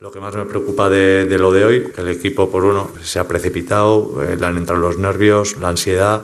Lo que más me preocupa de, lo de hoy, que el equipo por uno se ha precipitado, eh, le han entrado los nervios, la ansiedad,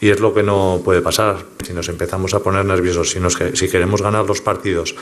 y es lo que no puede pasar. Si nos empezamos a poner nerviosos, si, queremos ganar los partidos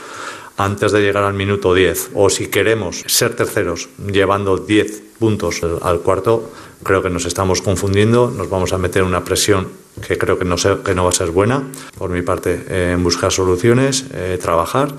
antes de llegar al minuto 10, o si queremos ser terceros llevando 10 puntos al cuarto, creo que nos estamos confundiendo, nos vamos a meter una presión que creo que no, va a ser buena. Por mi parte, eh, buscar soluciones, eh, trabajar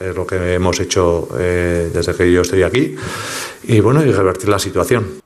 es lo que hemos hecho eh, desde que yo estoy aquí, y bueno, y revertir la situación.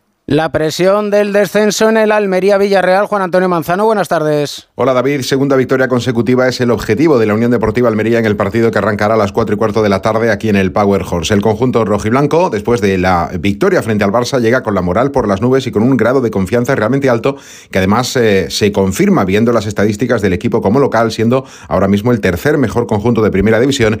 La presión del descenso en el Almería Villarreal. Juan Antonio Manzano, buenas tardes. Hola David, segunda victoria consecutiva es el objetivo de la Unión Deportiva Almería en el partido que arrancará a las 4 y cuarto de la tarde aquí en el Power Horse. El conjunto rojiblanco, después de la victoria frente al Barça, llega con la moral por las nubes y con un grado de confianza realmente alto que además eh, se confirma viendo las estadísticas del equipo como local, siendo ahora mismo el tercer mejor conjunto de primera división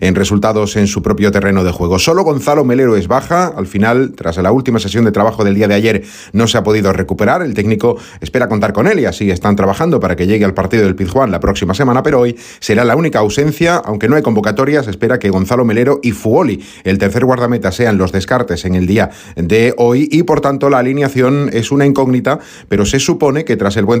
en resultados en su propio terreno de juego. Solo Gonzalo Melero es baja al final, tras la última sesión de trabajo del día de ayer no se ha podido recuperar. El técnico espera contar con él y así están trabajando para que llegue al partido del Pizjuán la próxima semana, pero hoy será la única ausencia, aunque no hay convocatorias, espera que Gonzalo Melero y Fuoli, el tercer guardameta, sean los descartes en el día de hoy y por tanto la alineación es una incógnita, pero se supone que tras el buen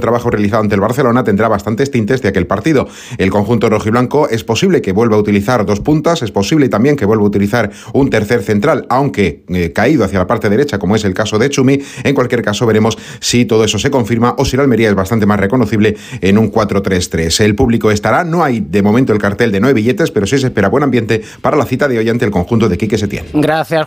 trabajo realizado ante el Barcelona tendrá bastantes tintes de aquel partido. El conjunto rojiblanco es posible que vuelva a utilizar dos puntas, es posible también que vuelva a utilizar un tercer central, aunque eh, caído hacia la parte derecha, como es el caso de Chumi. En cualquier caso, veremos si todo eso se confirma o si la Almería es bastante más reconocible en un 4-3-3. El público estará, no hay de momento el cartel de nueve billetes, pero sí se espera buen ambiente para la cita de hoy ante el conjunto de Quique Setién. Gracias,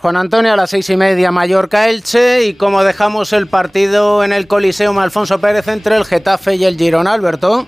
Juan Antonio. A las seis y media, Mallorca-Elche. Y como dejamos el partido en el Coliseum Alfonso Pérez entre el Getafe y el Girona, Alberto.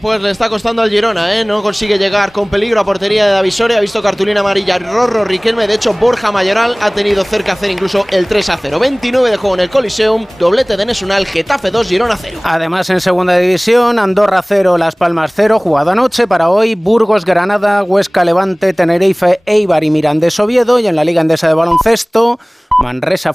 Pues le está costando al Girona, ¿eh? No consigue llegar con peligro a portería de Davisore. Ha visto cartulina amarilla Rorro Riquelme. De hecho, Borja Mayoral ha tenido cerca hacer incluso el 3 a 0. 29 de juego en el Coliseum. Doblete de Nesunal. Getafe 2, Girona 0. Además, en segunda división, Andorra 0, Las Palmas 0. Jugado anoche para hoy, Burgos, Granada, Huesca, Levante, Tenerife, Eibar y Mirandés Oviedo. Y en la Liga Endesa de Baloncesto, Manresa,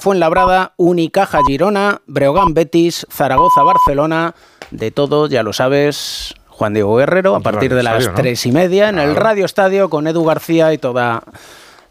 Fuenlabrada, Unicaja, Girona, Breogán, Betis, Zaragoza, Barcelona. De todo, ya lo sabes. Juan Diego Guerrero, a partir de las tres y media en el Radio Estadio con Edu García y toda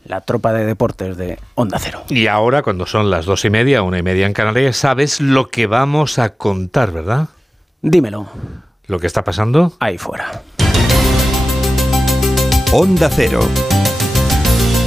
la tropa de deportes de Onda Cero. Y ahora, cuando son las dos y media, una y media en Canarias, sabes lo que vamos a contar, ¿verdad? Dímelo. ¿Lo que está pasando? Ahí fuera. Onda Cero.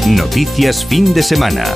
Noticias fin de semana.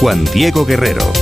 Juan Diego Guerrero.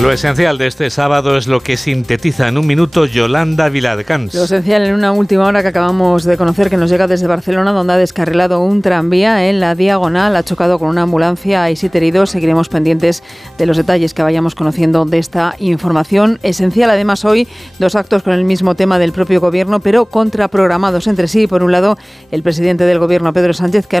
Lo esencial de este sábado es lo que sintetiza en un minuto Yolanda Viladcans. Lo esencial en una última hora que acabamos de conocer que nos llega desde Barcelona, donde ha descarrilado un tranvía en la diagonal, ha chocado con una ambulancia, hay siete heridos. Seguiremos pendientes de los detalles que vayamos conociendo de esta información. Esencial además hoy dos actos con el mismo tema del propio gobierno, pero contraprogramados entre sí. Por un lado, el presidente del gobierno, Pedro Sánchez, que ha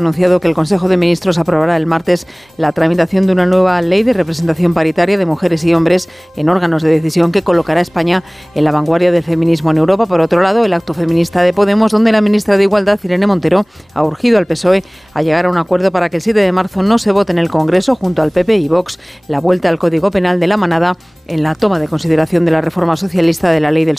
anunciado que el Consejo de Ministros aprobará el martes la tramitación de una nueva ley de representación paritaria de mujeres y hombres en órganos de decisión que colocará a España en la vanguardia del feminismo en Europa. Por otro lado, el acto feminista de Podemos, donde la ministra de Igualdad, Irene Montero, ha urgido al PSOE a llegar a un acuerdo para que el 7 de marzo no se vote en el Congreso, junto al PP y Vox, la vuelta al Código Penal de la manada en la toma de consideración de la reforma socialista de la ley del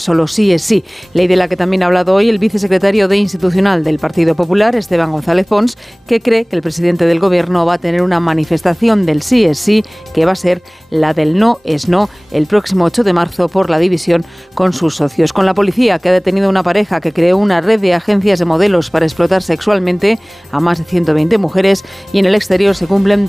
solo sí es sí, ley de la que también ha hablado hoy el vicesecretario de Institucional del Partido Popular, Esteban González Pons, que cree que el presidente del Gobierno va a tener una manifestación del sí es sí, que va a ser la del no es no el próximo 8 de marzo por la división con sus socios. Con la policía, que ha detenido una pareja que creó una red de agencias de modelos para explotar sexualmente a más de 120 mujeres y en el exterior se cumplen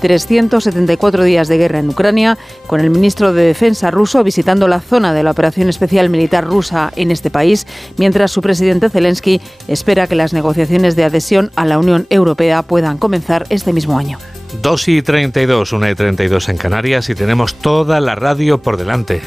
374 días de guerra en Ucrania, con el ministro de Defensa ruso visitando la zona de la operación especial militar rusa en este país, mientras su presidente Zelensky espera que las negociaciones de adhesión a la Unión Europea puedan comenzar este mismo año. 2 y 32, 1 y 32 en Canarias y tenemos toda la radio por delante.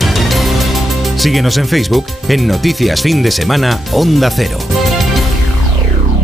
Síguenos en Facebook en Noticias Fin de Semana Onda Cero.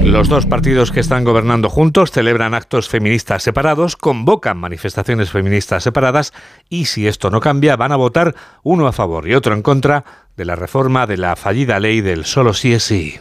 Los dos partidos que están gobernando juntos celebran actos feministas separados, convocan manifestaciones feministas separadas y si esto no cambia van a votar uno a favor y otro en contra de la reforma de la fallida ley del solo sí es sí.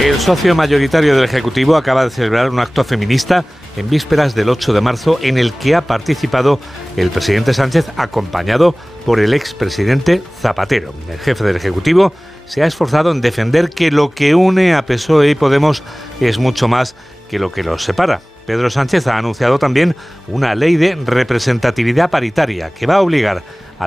El socio mayoritario del Ejecutivo acaba de celebrar un acto feminista en vísperas del 8 de marzo en el que ha participado el presidente Sánchez acompañado por el expresidente Zapatero. El jefe del Ejecutivo se ha esforzado en defender que lo que une a PSOE y Podemos es mucho más que lo que los separa. Pedro Sánchez ha anunciado también una ley de representatividad paritaria que va a obligar a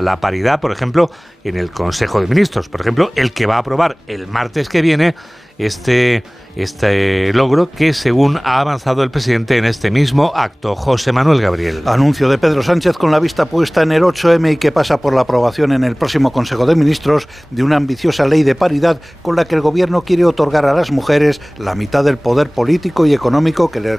la paridad, por ejemplo, en el Consejo de Ministros. Por ejemplo, el que va a aprobar el martes que viene este, este logro que, según ha avanzado el presidente en este mismo acto, José Manuel Gabriel. Anuncio de Pedro Sánchez con la vista puesta en el 8M y que pasa por la aprobación en el próximo Consejo de Ministros de una ambiciosa ley de paridad con la que el Gobierno quiere otorgar a las mujeres la mitad del poder político y económico que le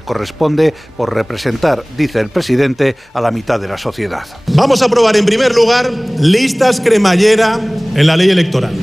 corresponde por representar, dice el presidente, a la mitad de la sociedad. Vamos a aprobar en primer lugar listas cremallera en la ley electoral.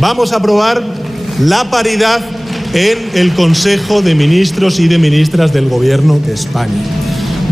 Vamos a aprobar la paridad en el Consejo de Ministros y de Ministras del Gobierno de España.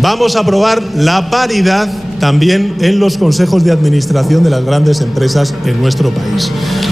Vamos a aprobar la paridad también en los consejos de administración de las grandes empresas en nuestro país.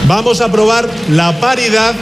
Vamos a aprobar la paridad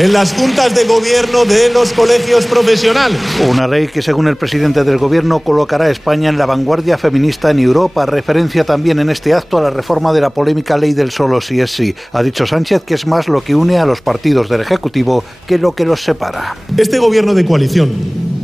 en las juntas de gobierno de los colegios profesionales. Una ley que, según el presidente del gobierno, colocará a España en la vanguardia feminista en Europa. Referencia también en este acto a la reforma de la polémica ley del solo sí es sí. Ha dicho Sánchez que es más lo que une a los partidos del Ejecutivo que lo que los separa. Este gobierno de coalición,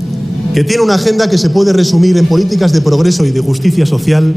que tiene una agenda que se puede resumir en políticas de progreso y de justicia social,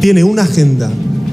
tiene una agenda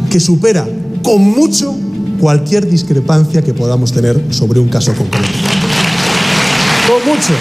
que supera con mucho cualquier discrepancia que podamos tener sobre un caso concreto. Con mucho,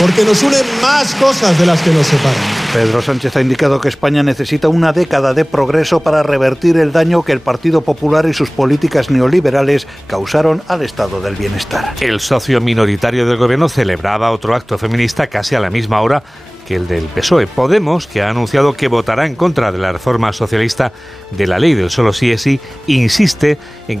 porque nos unen más cosas de las que nos separan. Pedro Sánchez ha indicado que España necesita una década de progreso para revertir el daño que el Partido Popular y sus políticas neoliberales causaron al estado del bienestar. El socio minoritario del gobierno celebraba otro acto feminista casi a la misma hora que el del PSOE. Podemos, que ha anunciado que votará en contra de la reforma socialista de la ley del solo sí es sí, insiste en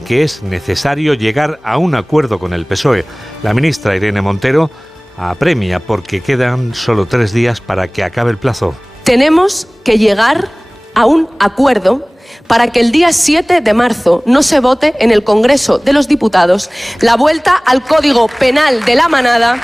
que es necesario llegar a un acuerdo con el PSOE. La ministra Irene Montero apremia porque quedan solo tres días para que acabe el plazo. Tenemos que llegar a un acuerdo para que el día 7 de marzo no se vote en el Congreso de los Diputados la vuelta al Código Penal de la Manada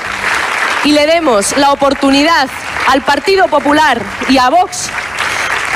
y le demos la oportunidad al Partido Popular y a Vox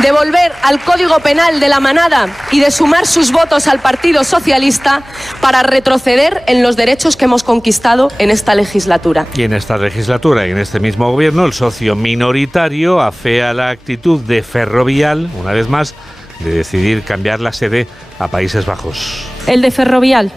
de volver al Código Penal de la manada y de sumar sus votos al Partido Socialista para retroceder en los derechos que hemos conquistado en esta legislatura. Y en esta legislatura y en este mismo gobierno, el socio minoritario afea la actitud de Ferrovial, una vez más, de decidir cambiar la sede a Países Bajos. El de Ferrovial,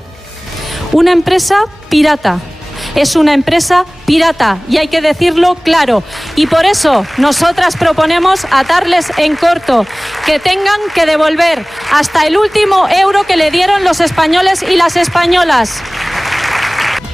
una empresa pirata es una empresa pirata y hay que decirlo claro. Y por eso nosotras proponemos atarles en corto, que tengan que devolver hasta el último euro que le dieron los españoles y las españolas.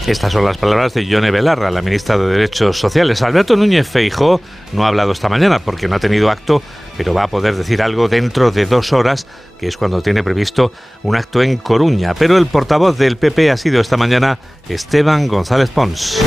Estas son las palabras de Yone Belarra, la ministra de Derechos Sociales. Alberto Núñez Feijó no ha hablado esta mañana porque no ha tenido acto, pero va a poder decir algo dentro de dos horas, que es cuando tiene previsto un acto en Coruña. Pero el portavoz del PP ha sido esta mañana Esteban González Pons.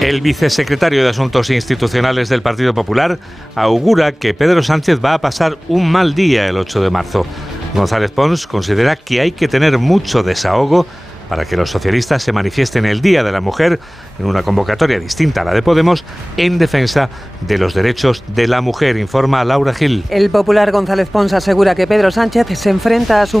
El vicesecretario de Asuntos Institucionales del Partido Popular augura que Pedro Sánchez va a pasar un mal día el 8 de marzo. González Pons considera que hay que tener mucho desahogo para que los socialistas se manifiesten el Día de la Mujer en una convocatoria distinta a la de Podemos en defensa de los derechos de la mujer, informa Laura Gil. El popular González Pons asegura que Pedro Sánchez se enfrenta a su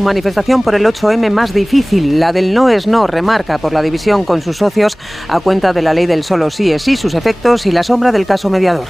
manifestación por el 8M más difícil, la del no es no, remarca por la división con sus socios a cuenta de la ley del solo sí es sí, sus efectos y la sombra del caso mediador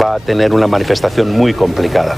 va a tener una manifestación muy complicada.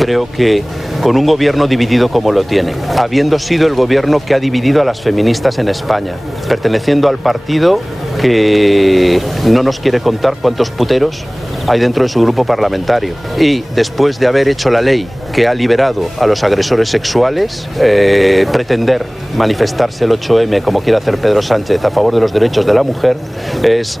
Creo que con un gobierno dividido como lo tiene, habiendo sido el gobierno que ha dividido a las feministas en España, perteneciendo al partido que no nos quiere contar cuántos puteros hay dentro de su grupo parlamentario. Y después de haber hecho la ley que ha liberado a los agresores sexuales, eh, pretender manifestarse el 8M como quiere hacer Pedro Sánchez a favor de los derechos de la mujer es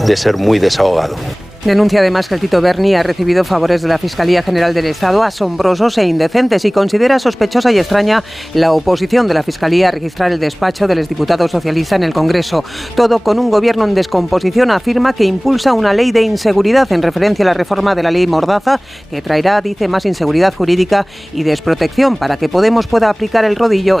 de ser muy desahogado. Denuncia además que el Tito Berni ha recibido favores de la Fiscalía General del Estado asombrosos e indecentes y considera sospechosa y extraña la oposición de la Fiscalía a registrar el despacho del exdiputado socialista en el Congreso. Todo con un gobierno en descomposición afirma que impulsa una ley de inseguridad en referencia a la reforma de la ley Mordaza que traerá, dice, más inseguridad jurídica y desprotección para que Podemos pueda aplicar el rodillo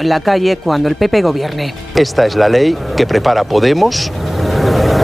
en la calle cuando el PP gobierne. Esta es la ley que prepara Podemos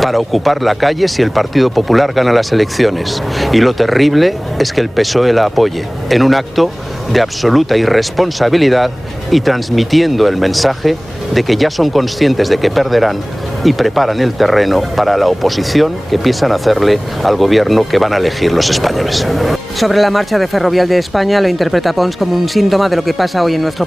para ocupar la calle si el Partido Popular gana las elecciones. Y lo terrible es que el PSOE la apoye en un acto de absoluta irresponsabilidad y transmitiendo el mensaje de que ya son conscientes de que perderán y preparan el terreno para la oposición que piensan hacerle al gobierno que van a elegir los españoles. Sobre la marcha de Ferrovial de España lo interpreta Pons como un síntoma de lo que pasa hoy en nuestro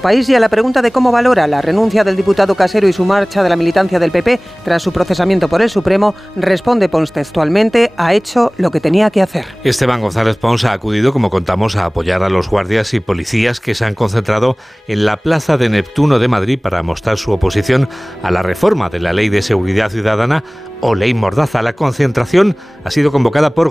país y a la pregunta de cómo valora la renuncia del diputado Casero y su marcha de la militancia del PP tras su procesamiento por el Supremo, responde Pons textualmente, ha hecho lo que tenía que hacer. Esteban González Pons ha acudido, como contamos, a apoyar a los guardias y policías que se han concentrado en la Plaza de Neptuno de Madrid para mostrar su oposición a la reforma de la Ley de Seguridad Ciudadana o Ley Mordaza. La concentración ha sido convocada por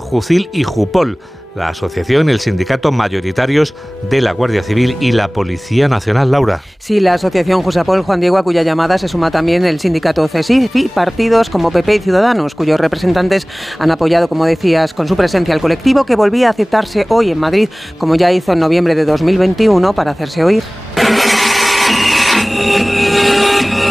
Jucil y Jupol la asociación el sindicato mayoritarios de la Guardia Civil y la Policía Nacional, Laura. Sí, la asociación Jusapol Juan Diego, a cuya llamada se suma también el sindicato CESIF y partidos como PP y Ciudadanos, cuyos representantes han apoyado, como decías, con su presencia al colectivo que volvía a aceptarse hoy en Madrid, como ya hizo en noviembre de 2021, para hacerse oír.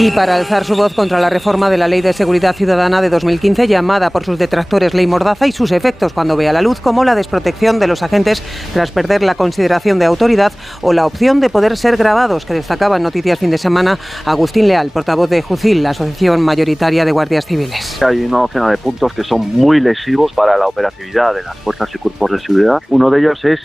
Y para alzar su voz contra la reforma de la Ley de Seguridad Ciudadana de 2015, llamada por sus detractores Ley Mordaza y sus efectos cuando vea la luz, como la desprotección de los agentes tras perder la consideración de autoridad o la opción de poder ser grabados, que destacaba en Noticias Fin de Semana Agustín Leal, portavoz de JUCIL, la Asociación Mayoritaria de Guardias Civiles. Hay una docena de puntos que son muy lesivos para la operatividad de las fuerzas y cuerpos de seguridad. Uno de ellos es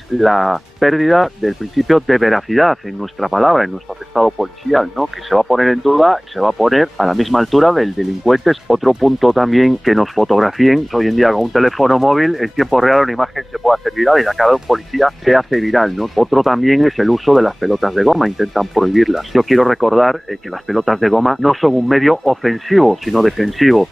la pérdida del principio de veracidad en nuestra palabra, en nuestro estado policial, ¿no? que se va a poner en duda y se va a poner a la misma altura del delincuente. Otro punto también que nos fotografíen hoy en día con un teléfono móvil en tiempo real una imagen se puede hacer viral y la cara de un policía se hace viral. ¿no? Otro también es el uso de las pelotas de goma, intentan prohibirlas. Yo quiero recordar eh, que las pelotas de goma no son un medio ofensivo, sino defensivo.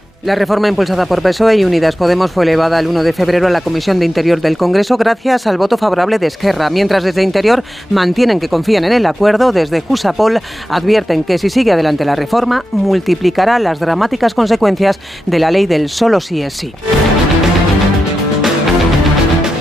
La reforma impulsada por PSOE y Unidas Podemos fue elevada el 1 de febrero a la Comisión de Interior del Congreso gracias al voto favorable de Esquerra, mientras desde Interior mantienen que confían en el acuerdo, desde Jusapol advierten que si sigue adelante la reforma multiplicará las dramáticas consecuencias de la ley del solo sí es sí.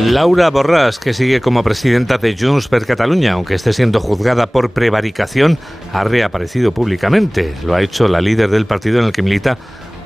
Laura Borràs, que sigue como presidenta de Junts per Catalunya, aunque esté siendo juzgada por prevaricación, ha reaparecido públicamente. Lo ha hecho la líder del partido en el que milita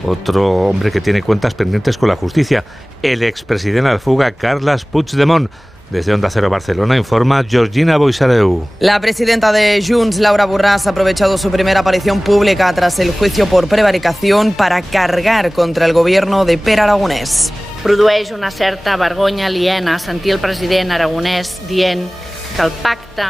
otro hombre que tiene cuentas pendientes con la justicia, el expresidente al fuga Carles Puigdemont. Desde Onda Cero Barcelona informa Georgina Boisareu. La presidenta de Junts, Laura Borràs, ha aprovechado su primera aparición pública tras el juicio por prevaricación para cargar contra el gobierno de Per Aragonès. Produeix una certa vergonya aliena sentir el president aragonès dient que el pacte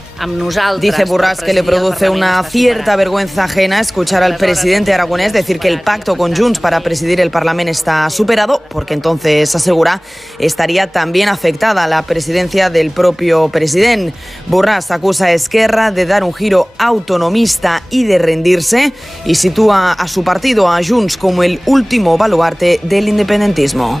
Dice Burras que le produce una cierta vergüenza ajena escuchar al presidente aragonés decir que el pacto con Junts para presidir el Parlamento está superado, porque entonces asegura estaría también afectada la presidencia del propio presidente. Burras acusa a Esquerra de dar un giro autonomista y de rendirse y sitúa a su partido, a Junts, como el último baluarte del independentismo.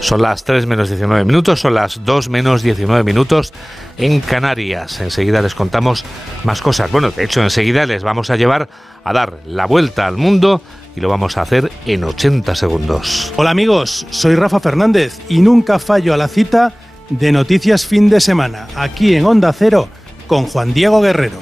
Son las 3 menos 19 minutos, son las 2 menos 19 minutos en Canarias. Enseguida les contamos más cosas. Bueno, de hecho, enseguida les vamos a llevar a dar la vuelta al mundo y lo vamos a hacer en 80 segundos. Hola amigos, soy Rafa Fernández y nunca fallo a la cita de Noticias Fin de Semana, aquí en Onda Cero, con Juan Diego Guerrero.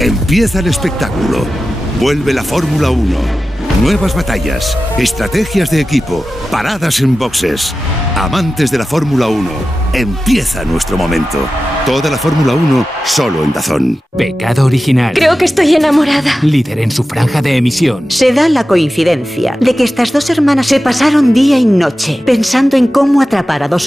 Empieza el espectáculo Vuelve la Fórmula 1. Nuevas batallas, estrategias de equipo, paradas en boxes. Amantes de la Fórmula 1, empieza nuestro momento. Toda la Fórmula 1 solo en Dazón. Pecado original. Creo que estoy enamorada. Líder en su franja de emisión. Se da la coincidencia de que estas dos hermanas se pasaron día y noche pensando en cómo atrapar a dos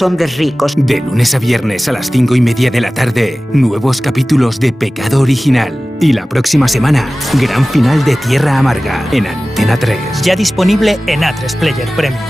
hombres ricos. De lunes a viernes a las cinco y media de la tarde, nuevos capítulos de Pecado original. Y la próxima semana, gran final de Tierra Amarga en Antena 3. Ya disponible en A3 Player Premium.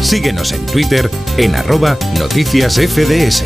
Síguenos en Twitter en arroba noticias FDS.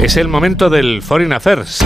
Es el momento del Foreign Affairs.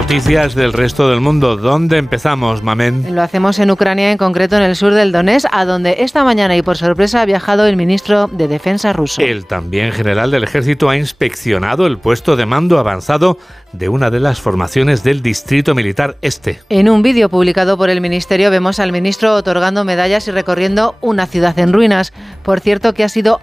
Noticias del resto del mundo. ¿Dónde empezamos, Mamen? Lo hacemos en Ucrania, en concreto en el sur del Donetsk, a donde esta mañana y por sorpresa ha viajado el ministro de Defensa ruso. El también general del ejército ha inspeccionado el puesto de mando avanzado de una de las formaciones del Distrito Militar Este. En un vídeo publicado por el ministerio vemos al ministro otorgando medallas y recorriendo una ciudad en ruinas. Por cierto, que ha sido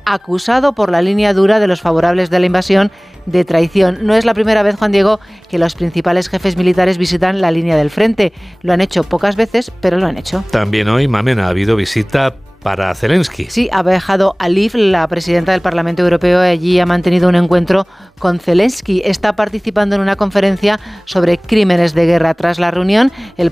acusado por la línea dura de los favorables de la invasión de traición. No es la primera vez, Juan Diego, que los principales jefes militares visitan la línea del frente. Lo han hecho pocas veces, pero lo han hecho. También hoy, Mamen, ha habido visita para Zelensky. Sí, ha viajado a Liv, la presidenta del Parlamento Europeo, allí ha mantenido un encuentro con Zelensky. Está participando en una conferencia sobre crímenes de guerra. Tras la reunión, el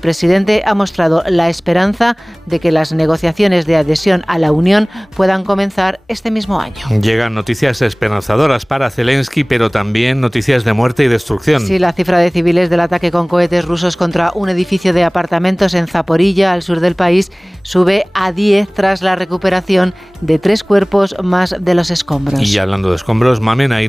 presidente ha mostrado la esperanza de que las negociaciones de adhesión a la Unión puedan comenzar este mismo año. Llegan noticias esperanzadoras para Zelensky, pero también noticias de muerte y destrucción. Sí, la cifra de civiles del ataque con cohetes rusos contra un edificio de apartamentos en Zaporilla, al sur del país, sube a 10 tras la recuperación de tres cuerpos más de los escombros. Y hablando de escombros, Mamen, ¿hay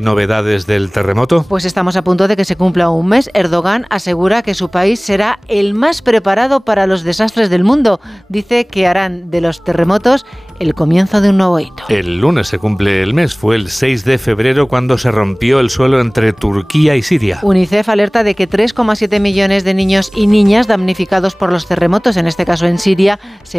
novedades del terremoto? Pues estamos a punto de que se cumpla un mes. Erdogan asegura que su país será el más preparado para los desastres del mundo. Dice que harán de los terremotos el comienzo de un nuevo hito. El lunes se cumple el mes, fue el 6 de febrero cuando se rompió el suelo entre Turquía y Siria. UNICEF alerta de que 3,7 millones de niños y niñas damnificados por los terremotos, en este caso en Siria, se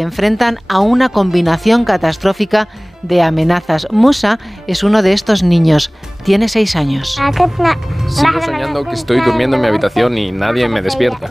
enfrentan a una combinación catastrófica de amenazas. Musa es uno de estos niños. Tiene seis años. Sigo soñando que estoy durmiendo en mi habitación y nadie me despierta.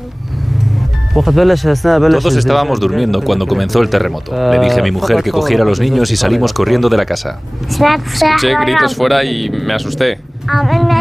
Todos estábamos durmiendo cuando comenzó el terremoto. Le dije a mi mujer que cogiera a los niños y salimos corriendo de la casa. Escuché gritos fuera y me asusté.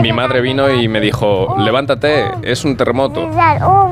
Mi madre vino y me dijo, levántate, es un terremoto.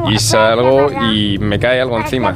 Y salgo y me cae algo encima.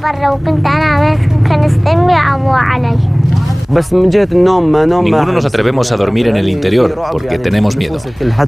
Ninguno nos atrevemos a dormir en el interior porque tenemos miedo.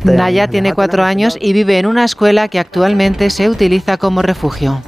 Naya tiene cuatro años y vive en una escuela que actualmente se utiliza como refugio.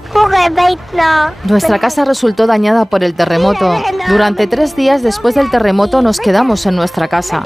Nuestra casa resultó dañada por el terremoto. Durante tres días después del terremoto nos quedamos en nuestra casa,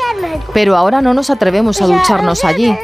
pero ahora no nos atrevemos a ducharnos allí.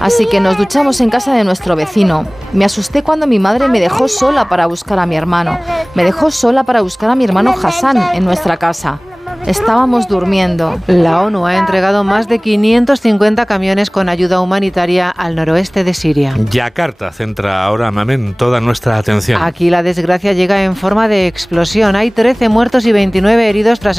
Así que nos duchamos en casa de nuestro vecino. Me asusté cuando mi madre me dejó sola para buscar a mi hermano. Me dejó sola para buscar a mi hermano Hassan en nuestra casa. Estábamos durmiendo. La ONU ha entregado más de 550 camiones con ayuda humanitaria al noroeste de Siria. Yakarta centra ahora, Mamen, toda nuestra atención. Aquí la desgracia llega en forma de explosión. Hay 13 muertos y 29 heridos tras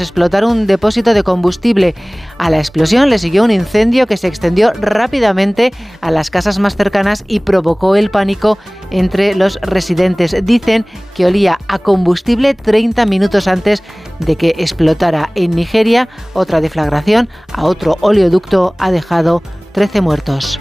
explotar un depósito de combustible. A la explosión le siguió un incendio que se extendió rápidamente a las casas más cercanas y provocó el pánico entre los residentes. Dicen que olía a combustible 30 minutos antes de que explotara en Nigeria, otra deflagración a otro oleoducto ha dejado 13 muertos.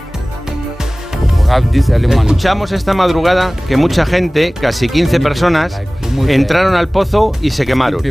Escuchamos esta madrugada que mucha gente, casi 15 personas, entraron al pozo y se quemaron.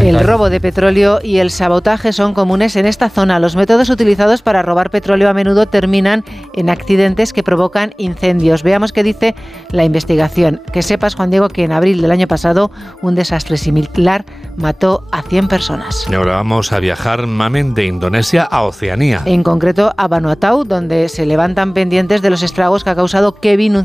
El robo de petróleo y el sabotaje son comunes en esta zona. Los métodos utilizados para robar petróleo a menudo terminan en accidentes que provocan incendios. Veamos qué dice la investigación. Que sepas, Juan Diego, que en abril del año pasado un desastre similar mató a 100 personas. Y ahora vamos a viajar, Mamen, de Indonesia a Oceanía. En concreto a Vanuatu, donde se levantan pendientes de los estragos que ha causado Kevin, un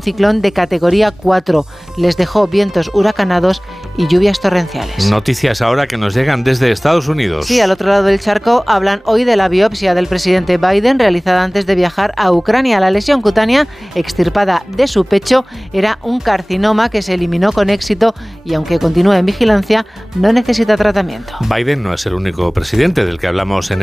ciclón de categoría 4. Les dejó vientos huracanados y lluvias torrenciales. Noticias ahora que nos llegan desde Estados Unidos. Sí, al otro lado del charco hablan hoy de la biopsia del presidente Biden realizada antes de viajar a Ucrania. La lesión cutánea extirpada de su pecho era un carcinoma que se eliminó con éxito y aunque continúa en vigilancia, no necesita tratamiento. Biden no es el único presidente del que hablamos en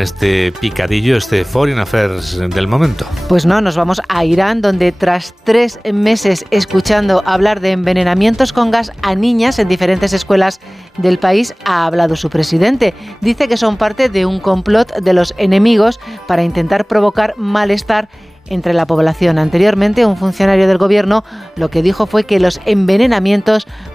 este picadillo, este Foreign Affairs del momento. Pues no, nos vamos a Irán, donde tras tres meses escuchando hablar de envenenamientos con gas a niñas en diferentes escuelas del país, ha hablado su presidente. Dice que son parte de un complot de los enemigos para intentar provocar malestar entre la población. Anteriormente, un funcionario del gobierno lo que dijo fue que los envenenamientos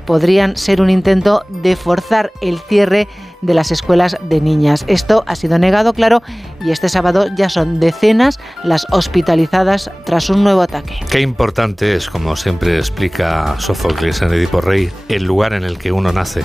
podrían ser un intento de forzar el cierre de las escuelas de niñas. Esto ha sido negado, claro, y este sábado ya son decenas las hospitalizadas tras un nuevo ataque. Qué importante es, como siempre explica Sófocles en Edipo Rey, el lugar en el que uno nace.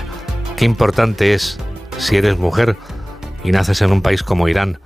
Qué importante es, si eres mujer y naces en un país como Irán,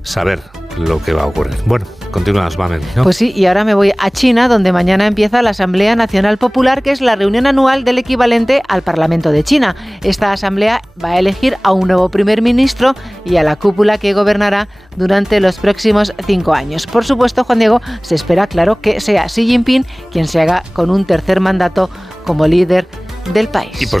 saber lo que va a ocurrir. Bueno, continúas, Mamen. ¿no? Pues sí, y ahora me voy a China, donde mañana empieza la Asamblea Nacional Popular, que es la reunión anual del equivalente al Parlamento de China. Esta asamblea va a elegir a un nuevo primer ministro y a la cúpula que gobernará durante los próximos cinco años. Por supuesto, Juan Diego, se espera, claro, que sea Xi Jinping quien se haga con un tercer mandato como líder del país. Y por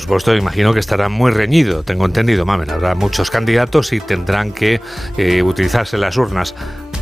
supuesto, imagino que estará muy reñido, tengo entendido, Mamen. Habrá muchos candidatos y tendrán que eh, utilizarse las urnas.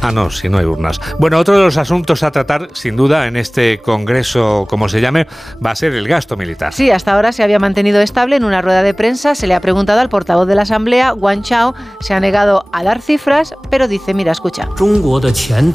Ah, no, si no hay urnas. Bueno, otro de los asuntos a tratar, sin duda, en este congreso, como se llame, va a ser el gasto militar. Sí, hasta ahora se había mantenido estable. En una rueda de prensa se le ha preguntado al portavoz de la Asamblea, Wang Chao, se ha negado a dar cifras, pero dice, mira, escucha.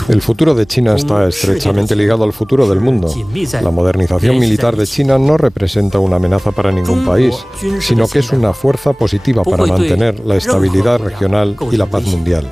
El futuro de China está estrechamente ligado al futuro del mundo. La modernización militar de China no representa una amenaza para ningún país, sino que es una fuerza positiva para mantener la estabilidad regional y la paz mundial.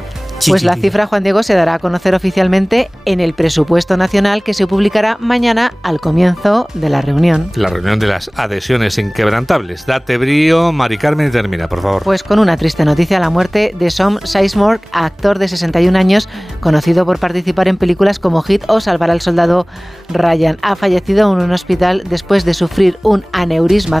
Pues la cifra, Juan Diego, se dará a conocer oficialmente en el presupuesto nacional que se publicará mañana al comienzo de la reunión. La reunión de las adhesiones inquebrantables. Date brío, Mari Carmen, y termina, por favor. Pues con una triste noticia, la muerte de Som Sizemore, actor de 61 años, conocido por participar en películas como Hit o Salvar al soldado Ryan. Ha fallecido en un hospital después de sufrir un aneurisma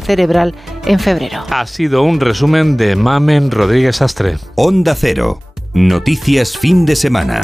cerebral en febrero. Ha sido un resumen de Mamen Rodríguez Astre. Onda Cero. Noticias fin de semana.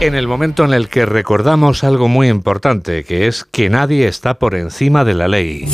En el momento en el que recordamos algo muy importante, que es que nadie está por encima de la ley.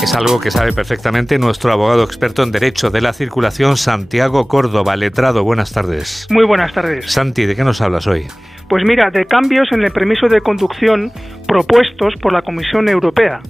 Es algo que sabe perfectamente nuestro abogado experto en Derecho de la Circulación, Santiago Córdoba, letrado. Buenas tardes. Muy buenas tardes. Santi, ¿de qué nos hablas hoy? Pues mira, de cambios en el permiso de conducción propuestos por la Comisión Europea.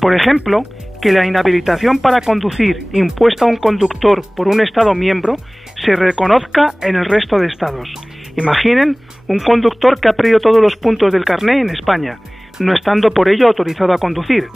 Por ejemplo, que la inhabilitación para conducir impuesta a un conductor por un Estado miembro se reconozca en el resto de Estados. Imaginen un conductor que ha perdido todos los puntos del carné en España, no estando por ello autorizado a conducir.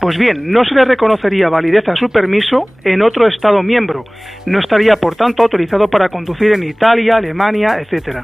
Pues bien, no se le reconocería validez a su permiso en otro Estado miembro, no estaría por tanto autorizado para conducir en Italia, Alemania, etc.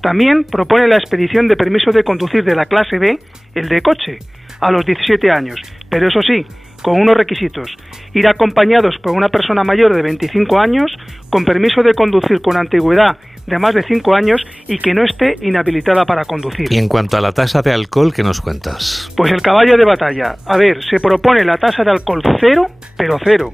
También propone la expedición de permiso de conducir de la clase B, el de coche, a los 17 años, pero eso sí, con unos requisitos. Ir acompañados por una persona mayor de 25 años, con permiso de conducir con antigüedad de más de 5 años y que no esté inhabilitada para conducir. Y en cuanto a la tasa de alcohol, ¿qué nos cuentas? Pues el caballo de batalla. A ver, se propone la tasa de alcohol cero, pero cero,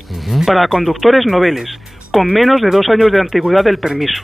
para conductores noveles, con menos de dos años de antigüedad del permiso.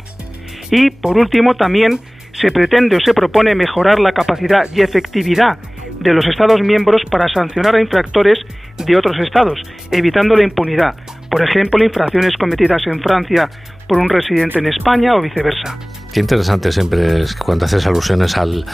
Y, por último, también se pretende o se propone mejorar la capacidad y efectividad de los Estados miembros para sancionar a infractores de otros Estados, evitando la impunidad. Por ejemplo, infracciones cometidas en Francia por un residente en España o viceversa. Qué interesante siempre es cuando haces alusiones al,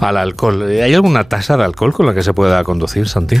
al alcohol. ¿Hay alguna tasa de alcohol con la que se pueda conducir, Santi?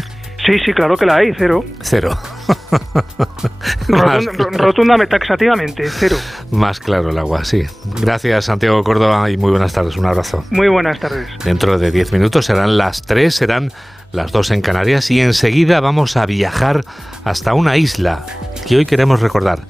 Sí, sí, claro que la hay, cero. Cero. Rotund, rotundamente, taxativamente, cero. Más claro el agua, sí. Gracias, Santiago Córdoba, y muy buenas tardes. Un abrazo. Muy buenas tardes. Dentro de 10 minutos serán las 3, serán las 2 en Canarias, y enseguida vamos a viajar hasta una isla que hoy queremos recordar,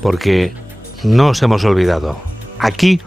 porque no os hemos olvidado. Aquí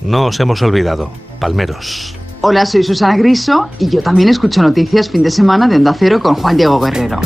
no os hemos olvidado. Palmeros. Hola, soy Susana Griso y yo también escucho noticias fin de semana de Onda Cero con Juan Diego Guerrero.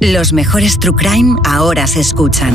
Los mejores True Crime ahora se escuchan.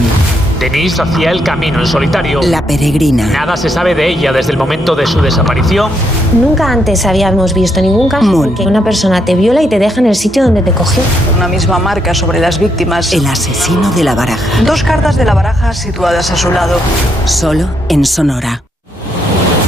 Denise hacía el camino en solitario. La peregrina. Nada se sabe de ella desde el momento de su desaparición. Nunca antes habíamos visto ningún caso en que una persona te viola y te deja en el sitio donde te cogió. Una misma marca sobre las víctimas. El asesino de la baraja. Dos cartas de la baraja situadas a su lado. Solo en Sonora.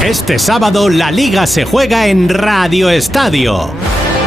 Este sábado la liga se juega en Radio Estadio.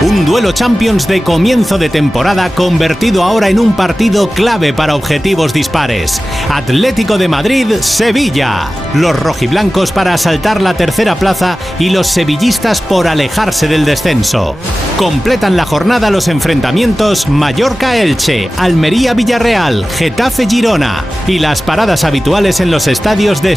Un duelo Champions de comienzo de temporada convertido ahora en un partido clave para objetivos dispares. Atlético de Madrid, Sevilla. Los rojiblancos para asaltar la tercera plaza y los sevillistas por alejarse del descenso. Completan la jornada los enfrentamientos Mallorca-Elche, Almería-Villarreal, Getafe-Girona y las paradas habituales en los estadios de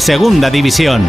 Segunda División.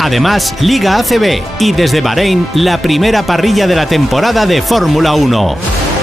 Además, Liga ACB y desde Bahrein la primera parrilla de la temporada de Fórmula 1.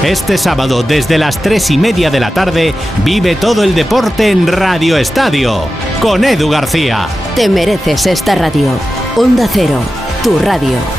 Este sábado desde las 3 y media de la tarde vive todo el deporte en Radio Estadio con Edu García. Te mereces esta radio. Onda Cero, tu radio.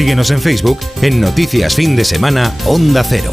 Síguenos en Facebook en Noticias Fin de Semana Onda Cero.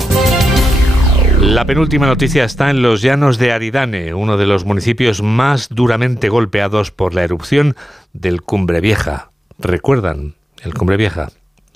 La penúltima noticia está en los llanos de Aridane, uno de los municipios más duramente golpeados por la erupción del Cumbre Vieja. ¿Recuerdan el Cumbre Vieja?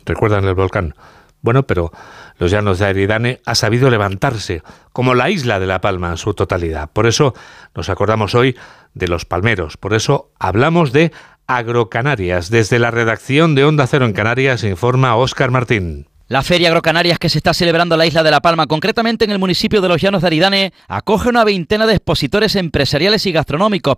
¿Recuerdan el volcán? Bueno, pero los llanos de Aridane ha sabido levantarse, como la isla de La Palma en su totalidad. Por eso nos acordamos hoy de los palmeros, por eso hablamos de Agrocanarias. Desde la redacción de Onda Cero en Canarias informa Óscar Martín. La Feria Agrocanarias que se está celebrando en la isla de La Palma, concretamente en el municipio de Los Llanos de Aridane, acoge una veintena de expositores empresariales y gastronómicos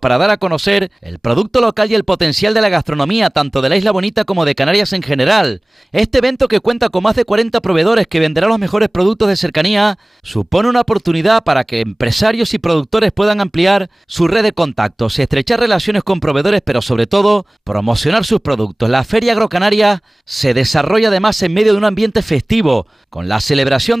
para dar a conocer el producto local y el potencial de la gastronomía, tanto de la Isla Bonita como de Canarias en general. Este evento, que cuenta con más de 40 proveedores que venderán los mejores productos de cercanía, supone una oportunidad para que empresarios y productores puedan ampliar su red de contactos, estrechar relaciones con proveedores, pero sobre todo promocionar sus productos. La Feria Agrocanaria se desarrolla además en medio de un ambiente festivo, con la celebración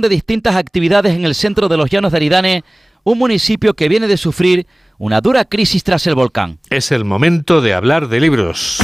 de distintas actividades en el centro de los Llanos de Aridane, un municipio que viene de sufrir una dura crisis tras el volcán. Es el momento de hablar de libros.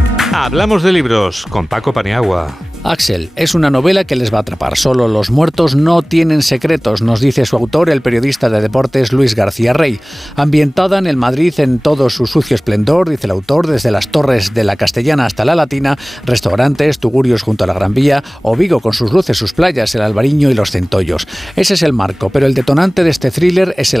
Hablamos de libros con Paco Paniagua. Axel, es una novela que les va a atrapar. Solo los muertos no tienen secretos, nos dice su autor, el periodista de deportes Luis García Rey. Ambientada en el Madrid en todo su sucio esplendor, dice el autor, desde las torres de la Castellana hasta la Latina, restaurantes, tugurios junto a la Gran Vía, o Vigo con sus luces, sus playas, el Albariño y los Centollos. Ese es el marco, pero el detonante de este thriller es el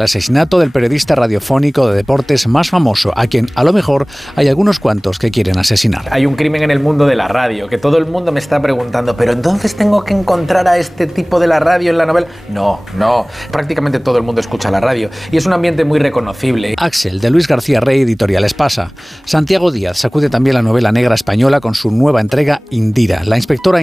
asesinato del periodista radiofónico de deportes más famoso, a quien a lo mejor hay algunos cuantos que quieren asesinar. Hay un crimen en el mundo de la radio, que todo el mundo me está preguntando, pero entonces tengo que encontrar a este tipo de la radio en la novela. No, no, prácticamente todo el mundo escucha la radio y es un ambiente muy reconocible. Axel, de Luis García Rey, editorial Espasa. Santiago Díaz sacude también la novela negra española con su nueva entrega Indira. La inspectora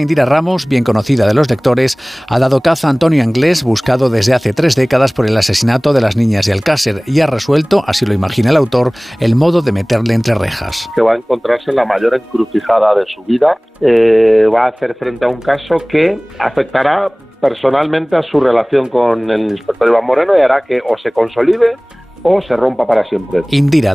Indira Ramos, bien conocida de los lectores, ha dado caza a Antonio Anglés, buscado desde hace tres décadas por el asesinato de las niñas de Alcácer, y ha resuelto, así lo imagina el autor, el modo de meterle entre rejas. que va a encontrarse en la mayor encrucijada de su vida. Eh, va a hacer frente a un caso que afectará personalmente a su relación con el inspector Iván Moreno y hará que o se consolide o se rompa para siempre. Indira,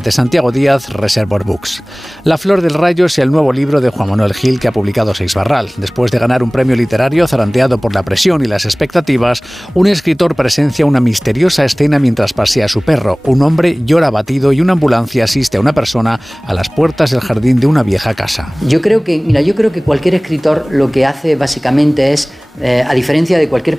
de Santiago Díaz, Reservoir Books. La Flor del Rayo es el nuevo libro de Juan Manuel Gil que ha publicado Seix Barral. Después de ganar un premio literario zarandeado por la presión y las expectativas, un escritor presencia una misteriosa escena mientras pasea a su perro. Un hombre llora abatido y una ambulancia asiste a una persona a las puertas del jardín de una vieja casa. Yo creo que, mira, yo creo que cualquier escritor lo que hace básicamente es, eh, a diferencia de cualquier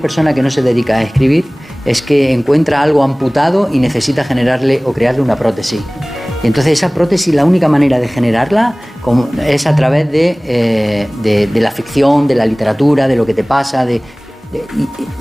persona que no se dedica a escribir, es que encuentra algo amputado y necesita generarle o crearle una prótesis. Y entonces esa prótesis, la única manera de generarla es a través de, eh, de- de la ficción, de la literatura, de lo que te pasa, de,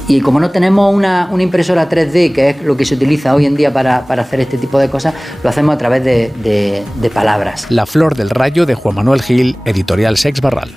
y, como no tenemos una, una impresora 3D, que es lo que se utiliza hoy en día para, para hacer este tipo de cosas, lo hacemos a través de- de palabras. La Flor del Rayo de Juan Manuel Gil, editorial Sex Barral.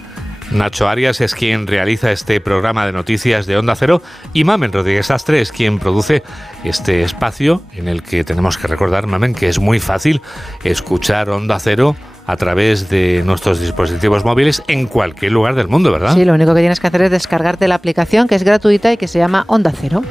Nacho Arias es quien realiza este programa de noticias de Onda Cero y Mamen Rodríguez Astre es quien produce este espacio en el que tenemos que recordar, Mamen, que es muy fácil escuchar Onda Cero a través de nuestros dispositivos móviles en cualquier lugar del mundo, ¿verdad? Sí, lo único que tienes que hacer es descargarte la aplicación que es gratuita y que se llama Onda Cero.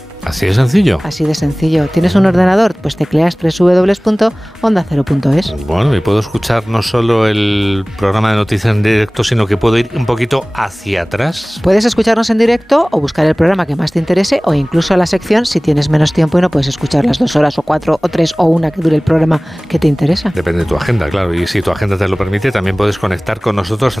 Así de sencillo. Así de sencillo. ¿Tienes un ordenador? Pues tecleas www.ondacero.es. Bueno, y puedo escuchar no solo el programa de noticias en directo, sino que puedo ir un poquito hacia atrás. Puedes escucharnos en directo o buscar el programa que más te interese o incluso la sección si tienes menos tiempo y no puedes escuchar las dos horas o cuatro o tres o una que dure el programa que te interesa. Depende de tu agenda, claro. Y si tu agenda te lo permite, también puedes conectar con nosotros a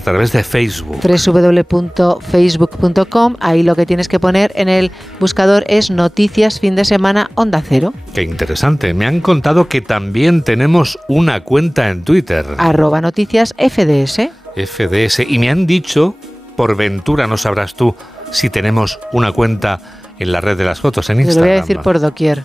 través de Facebook. www.facebook.com, ahí lo que tienes que poner en el buscador es noticias fin de semana Onda Cero, Qué interesante. Me han contado que también tenemos una cuenta en Twitter, arroba noticias FDS. FDS, y me han dicho, por ventura no sabrás tú, si tenemos una cuenta en la red de las fotos en Te lo voy Instagram. a decir por doquier.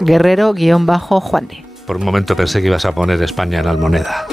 Guerrero-Juan de. Por un momento pensé que ibas a poner España en Almoneda.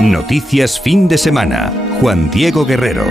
Noticias fin de semana. Juan Diego Guerrero.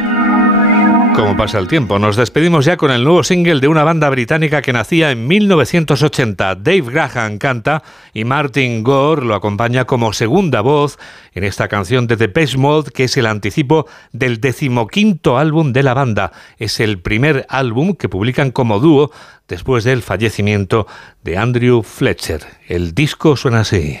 Como pasa el tiempo, nos despedimos ya con el nuevo single de una banda británica que nacía en 1980. Dave Graham canta y Martin Gore lo acompaña como segunda voz en esta canción de The Best Mode, que es el anticipo del decimoquinto álbum de la banda. Es el primer álbum que publican como dúo después del fallecimiento de Andrew Fletcher. El disco suena así.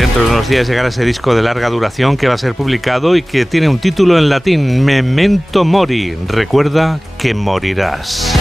Dentro de unos días llegará ese disco de larga duración que va a ser publicado y que tiene un título en latín, Memento Mori. Recuerda que morirás.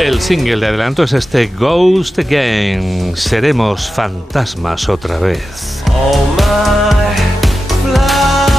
El single de adelanto es este Ghost Again. Seremos fantasmas otra vez.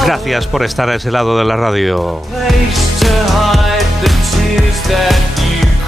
Gracias por estar a ese lado de la radio.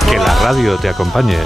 Que la radio te acompañe.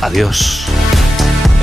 Adiós.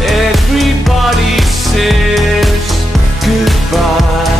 Everybody says goodbye.